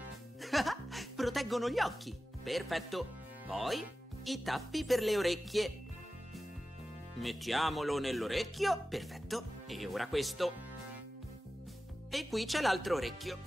Proteggono gli occhi. Perfetto. Poi i tappi per le orecchie. Mettiamolo nell'orecchio. Perfetto. E ora questo. E qui c'è l'altro orecchio.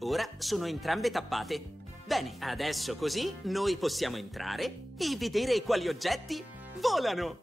Ora sono entrambe tappate. Bene, adesso così noi possiamo entrare e vedere quali oggetti volano.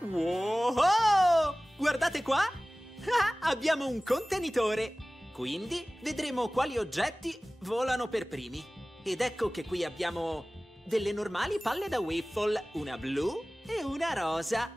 Wow! Guardate qua! Ah, abbiamo un contenitore. Quindi vedremo quali oggetti volano per primi. Ed ecco che qui abbiamo delle normali palle da wiffle, una blu e una rosa.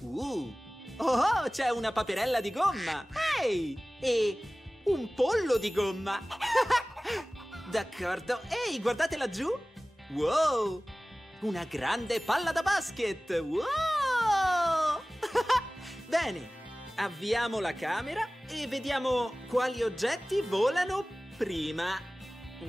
Uh! Oh, c'è una paperella di gomma! Ehi! E un pollo di gomma! D'accordo. Ehi, guardate laggiù. Wow! Una grande palla da basket. Wow! Bene, avviamo la camera e vediamo quali oggetti volano prima.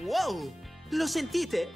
Wow! Lo sentite?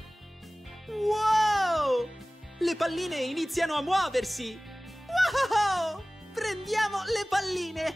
Wow! Le palline iniziano a muoversi. Wow! Prendiamo le palline.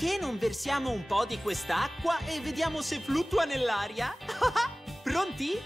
Perché non versiamo un po' di quest'acqua e vediamo se fluttua nell'aria? Pronti?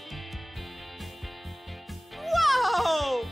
Wow!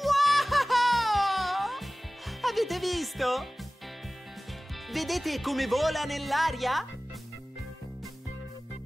Wow! Avete visto? Vedete come vola nell'aria?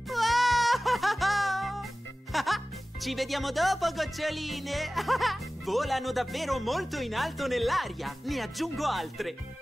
Wow! Ci vediamo dopo, goccioline! Volano davvero molto in alto nell'aria. Ne aggiungo altre.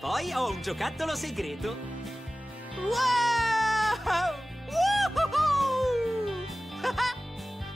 Poi ho un giocattolo segreto. Wow!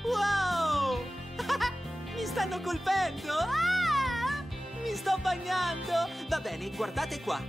Wow! Mi stanno colpendo! Ah! Mi sto bagnando! Va bene, guardate qua.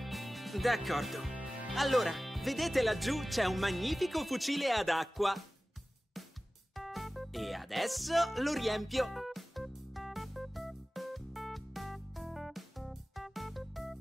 D'accordo. Allora, vedete laggiù c'è un magnifico fucile ad acqua. E adesso lo riempio.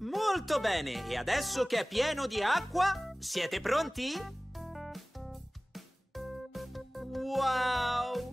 Molto bene, e adesso che è pieno di acqua, siete pronti? Wow!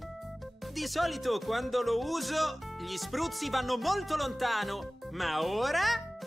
Di solito quando lo uso, gli spruzzi vanno molto lontano, ma ora...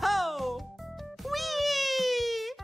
Wow! Whee!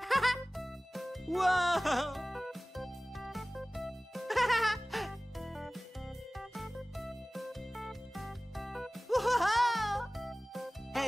wow!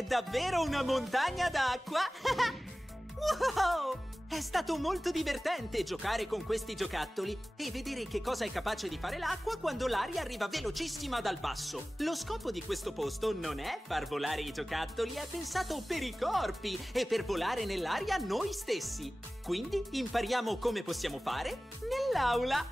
Davvero una montagna d'acqua! wow! È stato molto divertente giocare con questi giocattoli e vedere che cosa è capace di fare l'acqua quando l'aria arriva velocissima dal basso. Lo scopo di questo posto non è far volare i giocattoli, è pensato per i corpi e per volare nell'aria noi stessi. Quindi impariamo come possiamo fare nell'aula.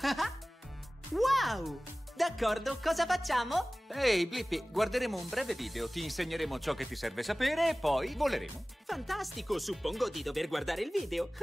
wow! D'accordo, cosa facciamo? Ehi, Blippi, guarderemo un breve video, ti insegneremo ciò che ti serve sapere e poi voleremo. Fantastico, suppongo di dover guardare il video.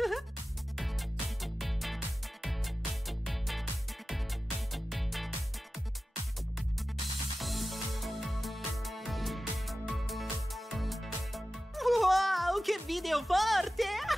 wow, che video forte!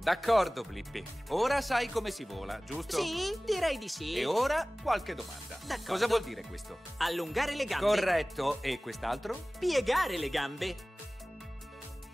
D'accordo, Blippi. Ora sai come si vola, giusto? sì, direi di sì. E ora qualche domanda. D'accordo. Cosa vuol dire questo? Allungare le gambe. Corretto. E quest'altro? Piegare le gambe.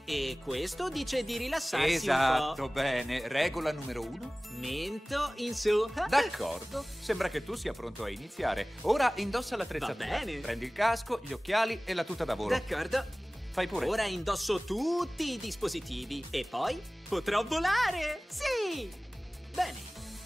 E questo dice di rilassarsi esatto, bene. Regola numero uno. Mento in su. D'accordo. Sembra che tu sia pronto a iniziare. Ora indossa l'attrezzatura. Va bene. Prendi il casco, gli occhiali e la tuta da volo. D'accordo. Fai pure. Ora indosso tutti i dispositivi e poi potrò volare! Sì! Bene,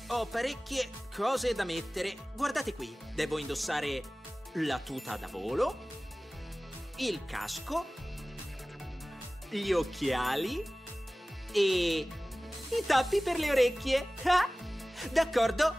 ho parecchie cose da mettere. Guardate qui, devo indossare la tuta da volo, il casco, gli occhiali e i tappi per le orecchie. Ah! D'accordo?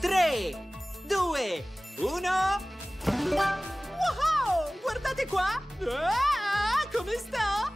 3, 2, 1... Wow! Guardate qua! Ah, come sto?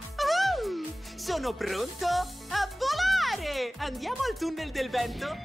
Uh, sono pronto a volare! Andiamo al tunnel del vento?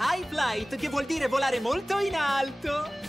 High flight, che vuol dire volare molto in alto.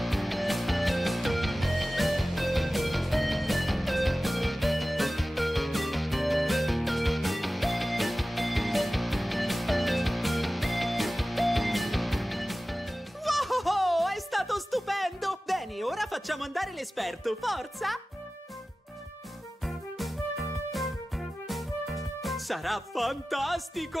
Fantastico!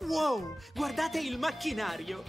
Wow, guardate il macchinario!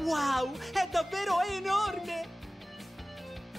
Wow, è davvero enorme!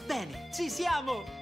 Bene, ci siamo!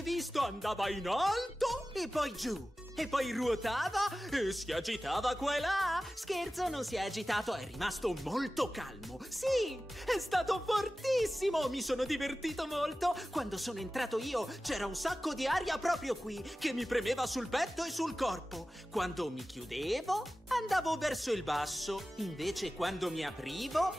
L'avete visto? Andava in alto e poi giù. E poi ruotava e si agitava qua e là. Scherzo, non si è agitato, è rimasto molto calmo. Sì, è stato fortissimo. Mi sono divertito molto. Quando sono entrato io c'era un sacco di aria proprio qui che mi premeva sul petto e sul corpo. Quando mi chiudevo, andavo verso il basso. Invece quando mi aprivo,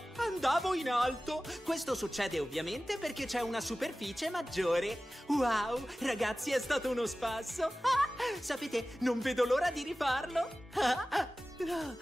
andavo in alto. Questo succede ovviamente perché c'è una superficie maggiore. Wow, ragazzi, è stato uno spasso. Ah, sapete, non vedo l'ora di rifarlo. Ah.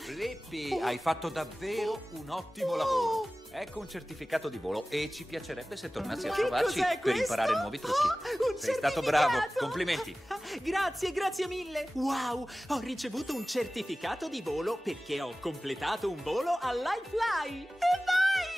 Blippi, hai fatto davvero un ottimo lavoro. Ecco un certificato di volo e ci piacerebbe se tornassi a trovarci per questo? imparare nuovi trucchi. Oh, Sei stato bravo, complimenti. Grazie, grazie mille. Wow, ho ricevuto un certificato di volo perché ho completato un volo all'Ifly. E vai!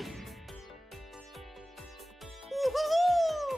Uhuhu!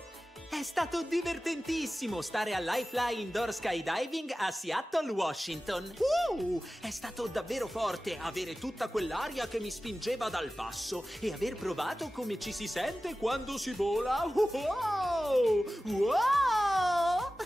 È stato divertentissimo stare all'Ifly Indoor Skydiving a Seattle, Washington. Uh, è stato davvero forte avere tutta quell'aria che mi spingeva dal basso e aver provato come ci si sente quando si vola. Wow! Wow!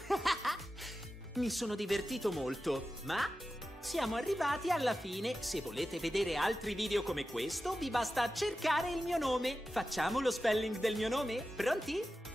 mi sono divertito molto, ma siamo arrivati alla fine. Se volete vedere altri video come questo, vi basta cercare il mio nome. Facciamo lo spelling del mio nome? Pronti?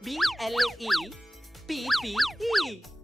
B-L-I-P-P-I.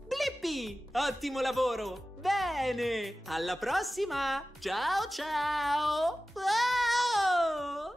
Blippi! Ottimo lavoro! Bene! Alla prossima! Ciao ciao! Wow!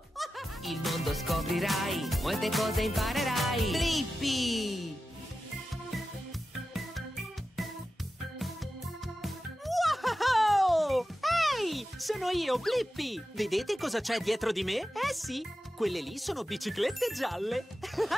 Il mondo scoprirai, molte cose imparerai. Blippi! Wow! Ehi! Sono io, Blippi! Vedete cosa c'è dietro di me? Eh sì! Quelle lì sono biciclette gialle!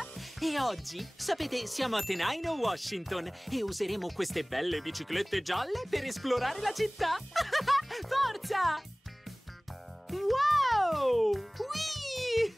e oggi, sapete, siamo a Tenaino, Washington e useremo queste belle biciclette gialle per esplorare la città! Forza! Wow! Whee!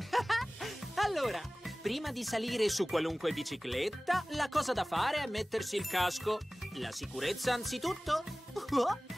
allora, prima di salire su qualunque bicicletta, la cosa da fare è mettersi il casco. La sicurezza anzitutto.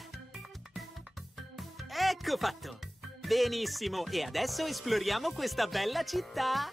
Ecco fatto! Benissimo, e adesso esploriamo questa bella città!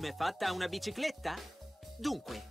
Com'è fatta una bicicletta? Dunque,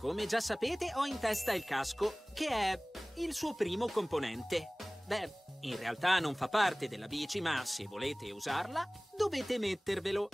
come già sapete, ho in testa il casco, che è il suo primo componente. Beh, in realtà non fa parte della bici, ma se volete usarla, dovete mettervelo.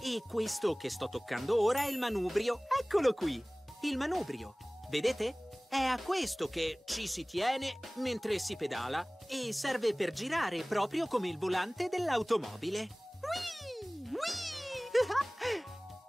E questo che sto toccando ora è il manubrio. Eccolo qui, il manubrio. Vedete? È a questo che ci si tiene mentre si pedala e serve per girare proprio come il volante dell'automobile.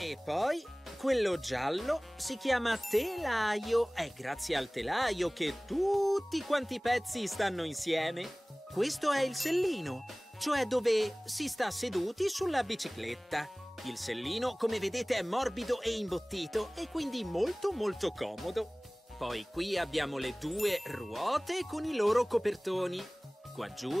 E poi quello giallo si chiama telaio. È grazie al telaio che tutti quanti i pezzi stanno insieme. Questo è il sellino, cioè dove si sta seduti sulla bicicletta. Il sellino, come vedete, è morbido e imbottito e quindi molto molto comodo. Poi qui abbiamo le due ruote con i loro copertoni. Qua giù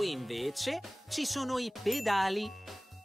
invece ci sono i pedali.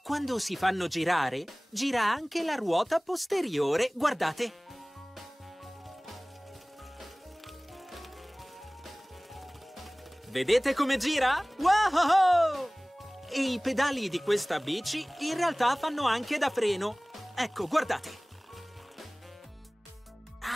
Quando si fanno girare, gira anche la ruota posteriore. Guardate! Vedete come gira? Wow! E i pedali di questa bici in realtà fanno anche da freno. Ecco, guardate.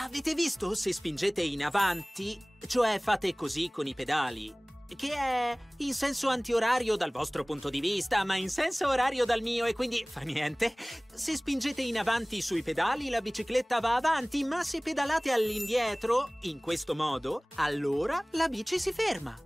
Avete visto se spingete in avanti, cioè fate così con i pedali, che è in senso antiorario dal vostro punto di vista, ma in senso orario dal mio e quindi fa niente. Se spingete in avanti sui pedali, la bicicletta va avanti, ma se pedalate all'indietro, in questo modo, allora la bici si ferma.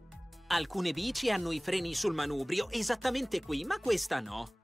Alcune bici hanno i freni sul manubrio, esattamente qui, ma questa no.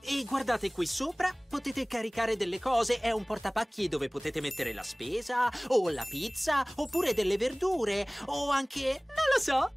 E guardate qui sopra, potete caricare delle cose, è un portapacchi dove potete mettere la spesa, o la pizza, oppure delle verdure, o anche... non lo so.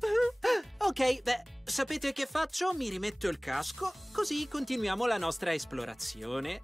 ok, beh, sapete che faccio? Mi rimetto il casco, così continuiamo la nostra esplorazione.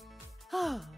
Oh,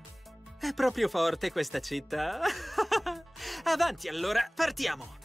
è proprio forte questa città. Avanti allora, partiamo.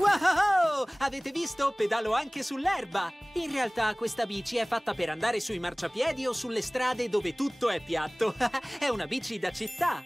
Wow! Avete visto? Pedalo anche sull'erba! In realtà questa bici è fatta per andare sui marciapiedi o sulle strade dove tutto è piatto. è una bici da città.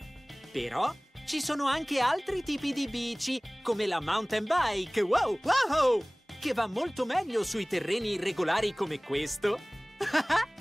Però ci sono anche altri tipi di bici, come la mountain bike. Wow! Wow! Che va molto meglio sui terreni irregolari come questo.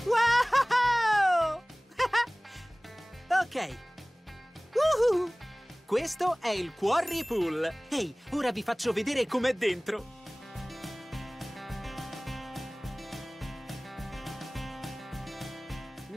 Wow! ok. Uhu! Questo è il Quarry Pool. Ehi, ora vi faccio vedere com'è dentro.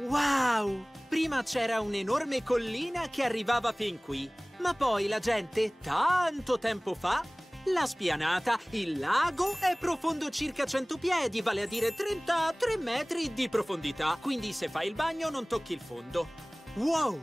Wow! Prima c'era un'enorme collina che arrivava fin qui. Ma poi la gente, tanto tempo fa, l'ha spianata. Il lago è profondo circa 100 piedi, vale a dire 33 metri di profondità. Quindi se fai il bagno non tocchi il fondo. Wow!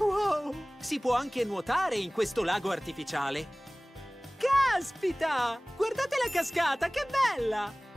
Wow! Si può anche nuotare in questo lago artificiale. Caspita! Guardate la cascata, che bella!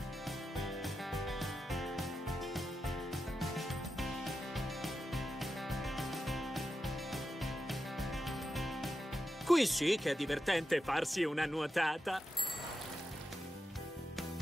Qui sì che è divertente farsi una nuotata.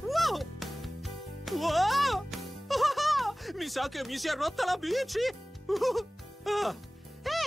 Wow! Wow! Ah, mi sa che mi si è rotta la bici! Uh, ah.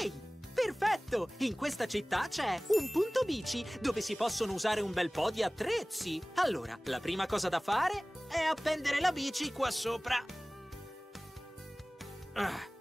Ehi! Perfetto! In questa città c'è un punto bici dove si possono usare un bel po' di attrezzi. Allora, la prima cosa da fare è appendere la bici qua sopra. Ah.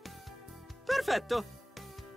Perfetto!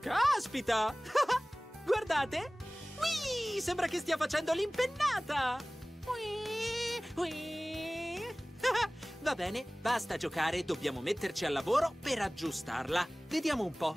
Caspita! Guardate! Whee! Sembra che stia facendo l'impennata! Whee! Whee! Va bene, basta giocare, dobbiamo metterci al lavoro per aggiustarla. Vediamo un po'.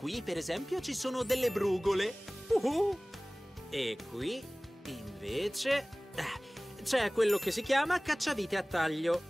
Qui, per esempio, ci sono delle brugole. Uhu! E qui, invece, eh, c'è quello che si chiama cacciavite a taglio.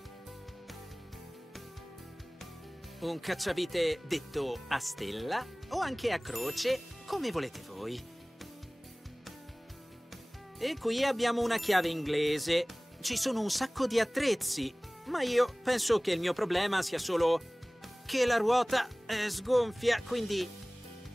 Un cacciavite detto a stella o anche a croce, come volete voi. E qui abbiamo una chiave inglese. Ci sono un sacco di attrezzi, ma io penso che il mio problema sia solo che la ruota è sgonfia, quindi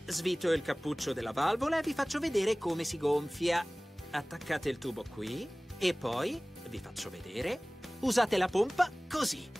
svito il cappuccio della valvola e vi faccio vedere come si gonfia. Attaccate il tubo qui e poi vi faccio vedere. Usate la pompa così.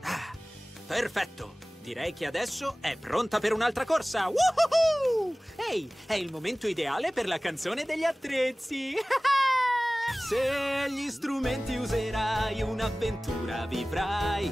Ah, perfetto! Direi che adesso è pronta per un'altra corsa. Woohoo! Ehi, è il momento ideale per la canzone degli attrezzi. Se gli strumenti userai, un'avventura vivrai.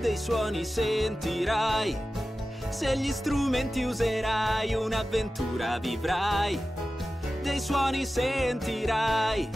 Dei suoni sentirai. Se gli strumenti userai, un'avventura vivrai. Dei suoni sentirai.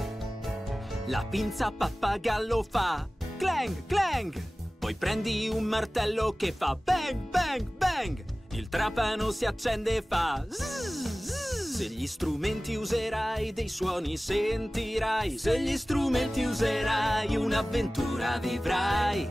La pinza pappagallo fa clang clang. Poi prendi un martello che fa bang bang bang. Il trapano si accende e fa zzz. Se gli strumenti userai, dei suoni sentirai. Se gli strumenti userai, un'avventura vivrai.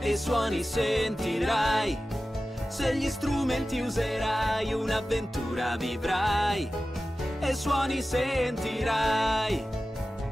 E suoni sentirai. Se gli strumenti userai, un'avventura vivrai. E suoni sentirai.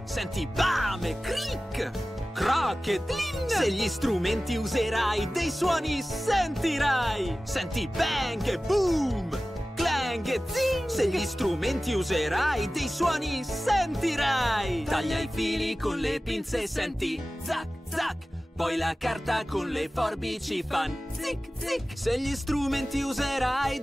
Senti bam e crick, croc e tlin. Se gli strumenti userai, dei suoni sentirai. Senti bang e boom, clang e zing. Se gli strumenti userai, dei suoni sentirai. Taglia i fili con le pinze senti zac zac. Poi la carta con le forbici fan zic zic. Se gli strumenti userai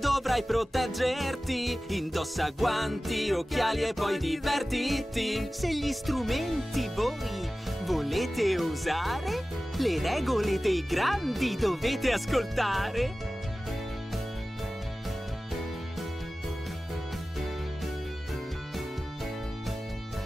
dovrai proteggerti. Indossa guanti, occhiali e poi divertiti. Se gli strumenti voi volete usare, le regole dei grandi dovete ascoltare.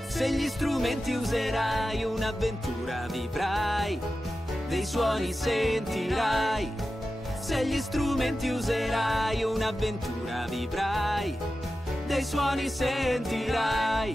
Se gli strumenti userai, un'avventura vivrai, dei suoni sentirai. Se gli strumenti userai, un'avventura vivrai, dei suoni sentirai.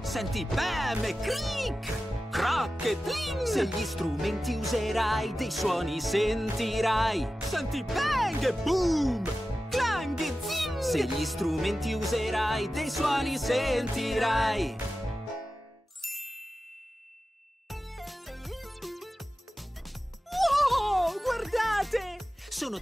Senti bam e crick, croc e ding. Se gli strumenti userai, dei suoni sentirai. Senti bang e boom, clang e zing. Se gli strumenti userai, dei suoni sentirai.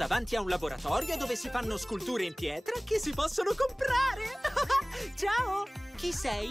Davanti a un laboratorio dove si fanno sculture in pietra che si possono comprare. Ciao, chi sei?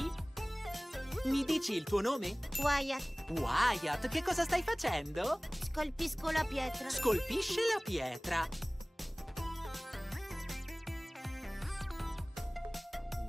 Mi dici il tuo nome? Wyatt, Wyatt, che cosa stai facendo? scolpisco la pietra. Scolpisce la pietra.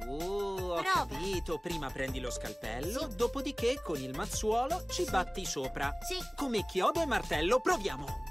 Oh, ho Prova. capito. Prima prendi lo scalpello, Sì. dopodiché con il mazzuolo ci batti sopra. Sì. Come chiodo e martello, proviamo.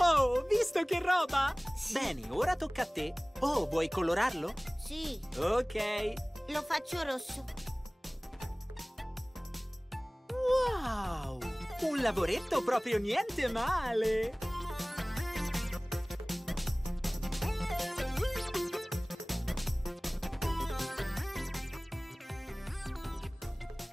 Wow, visto che roba? Sì. Bene, ora tocca a te. Oh, vuoi colorarlo? Sì, Ok. lo faccio rosso. Wow! Un lavoretto proprio niente male!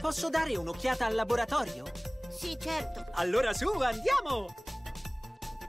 Posso dare un'occhiata al laboratorio? Sì, certo. Allora su, andiamo!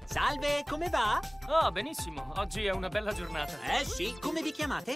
Salve, come va? Oh, benissimo. Oggi è una bella giornata. Eh sì, come vi chiamate?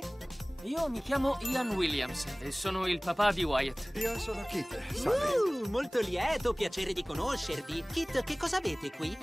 Io mi chiamo Ian Williams e sono il papà di Wyatt. Io sono Kit. Salve. Uh, molto lieto, piacere di conoscervi. Kit, che cosa avete qui?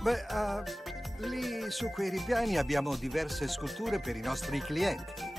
Beh, ah, lì su quei ripiani abbiamo diverse sculture per i nostri clienti.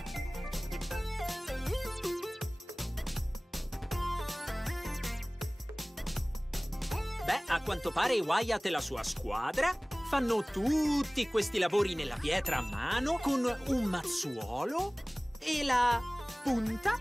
Quanto pare Wyatt e la sua squadra fanno tutti questi lavori nella pietra a mano con un mazzuolo e la punta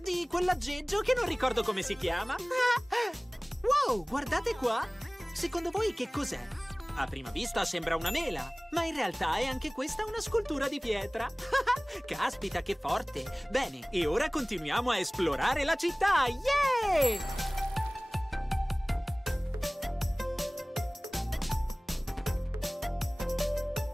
di quell'aggeggio che non ricordo come si chiama. Wow, guardate qua! Secondo voi che cos'è? A prima vista sembra una mela, ma in realtà è anche questa una scultura di pietra. Caspita, che forte! Bene, e ora continuiamo a esplorare la città! Yeah!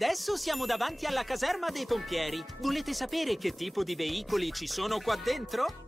Adesso siamo davanti alla caserma dei pompieri. Volete sapere che tipo di veicoli ci sono qua dentro?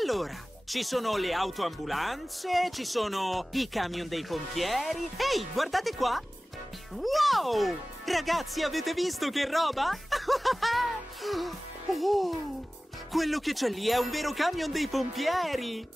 Allora, ci sono le autoambulanze, ci sono i camion dei pompieri. Ehi, guardate qua! Wow! Ragazzi, avete visto che roba? oh, quello che c'è lì è un vero camion dei pompieri!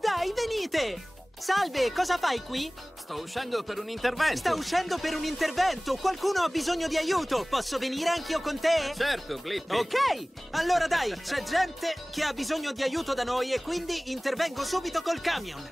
Salve! Salve, cosa fai qui? Sto uscendo per un intervento. Sta uscendo per un intervento! Qualcuno ha bisogno di aiuto! Posso venire anch'io con te? Certo, Blippi. Ok! Allora dai, c'è gente che ha bisogno di aiuto da noi e quindi intervengo subito col camion.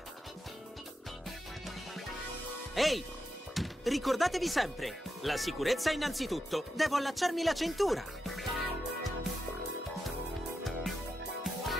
Ehi! Ricordatevi sempre, la sicurezza innanzitutto. Devo allacciarmi la cintura.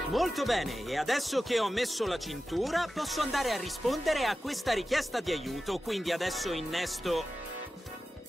Molto bene, e adesso che ho messo la cintura, posso andare a rispondere a questa richiesta di aiuto, quindi adesso innesto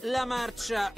la marcia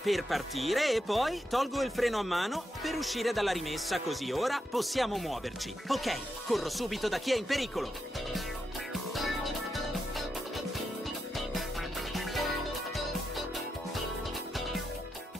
per partire e poi tolgo il freno a mano per uscire dalla rimessa, così ora possiamo muoverci. Ok, corro subito da chi è in pericolo.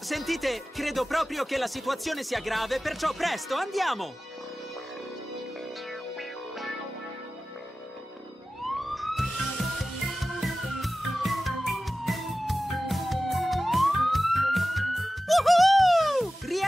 Sentite, credo proprio che la situazione sia grave, perciò presto, andiamo!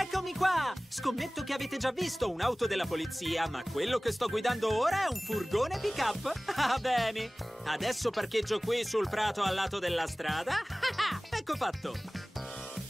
Rieccomi qua! Scommetto che avete già visto un'auto della polizia, ma quello che sto guidando ora è un furgone pick-up. Ah, bene. Adesso parcheggio qui sul prato al lato della strada. ecco fatto.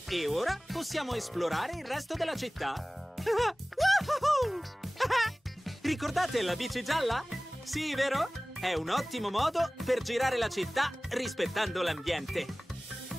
E ora possiamo esplorare il resto della città. Ricordate la bici gialla? Sì, vero? È un ottimo modo per girare la città rispettando l'ambiente.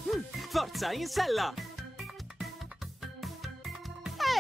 Mm, Forza, in sella!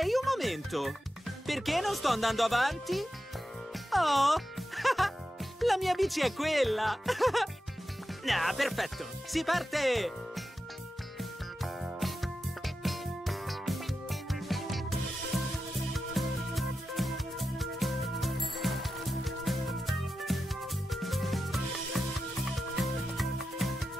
Ehi, un momento! Perché non sto andando avanti? Oh! La mia bici è quella! Ah, perfetto! Si parte!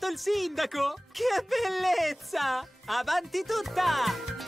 Passato il sindaco! Che bellezza! Avanti tutta!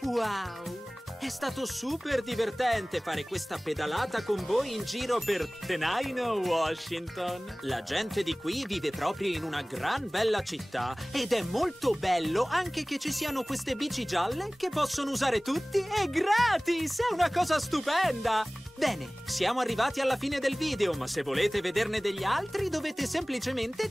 Wow! È stato super divertente fare questa pedalata con voi in giro per Tenino, Washington. La gente di qui vive proprio in una gran bella città ed è molto bello anche che ci siano queste bici gialle che possono usare tutti e gratis! È una cosa stupenda! Bene, siamo arrivati alla fine del video, ma se volete vederne degli altri dovete semplicemente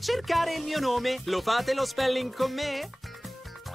cercare il mio nome. Lo fate lo spelling con me?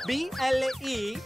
B-L-I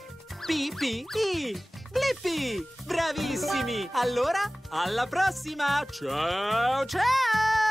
P-P-I Blippi! Bravissimi! Allora, alla prossima! Ciao ciao!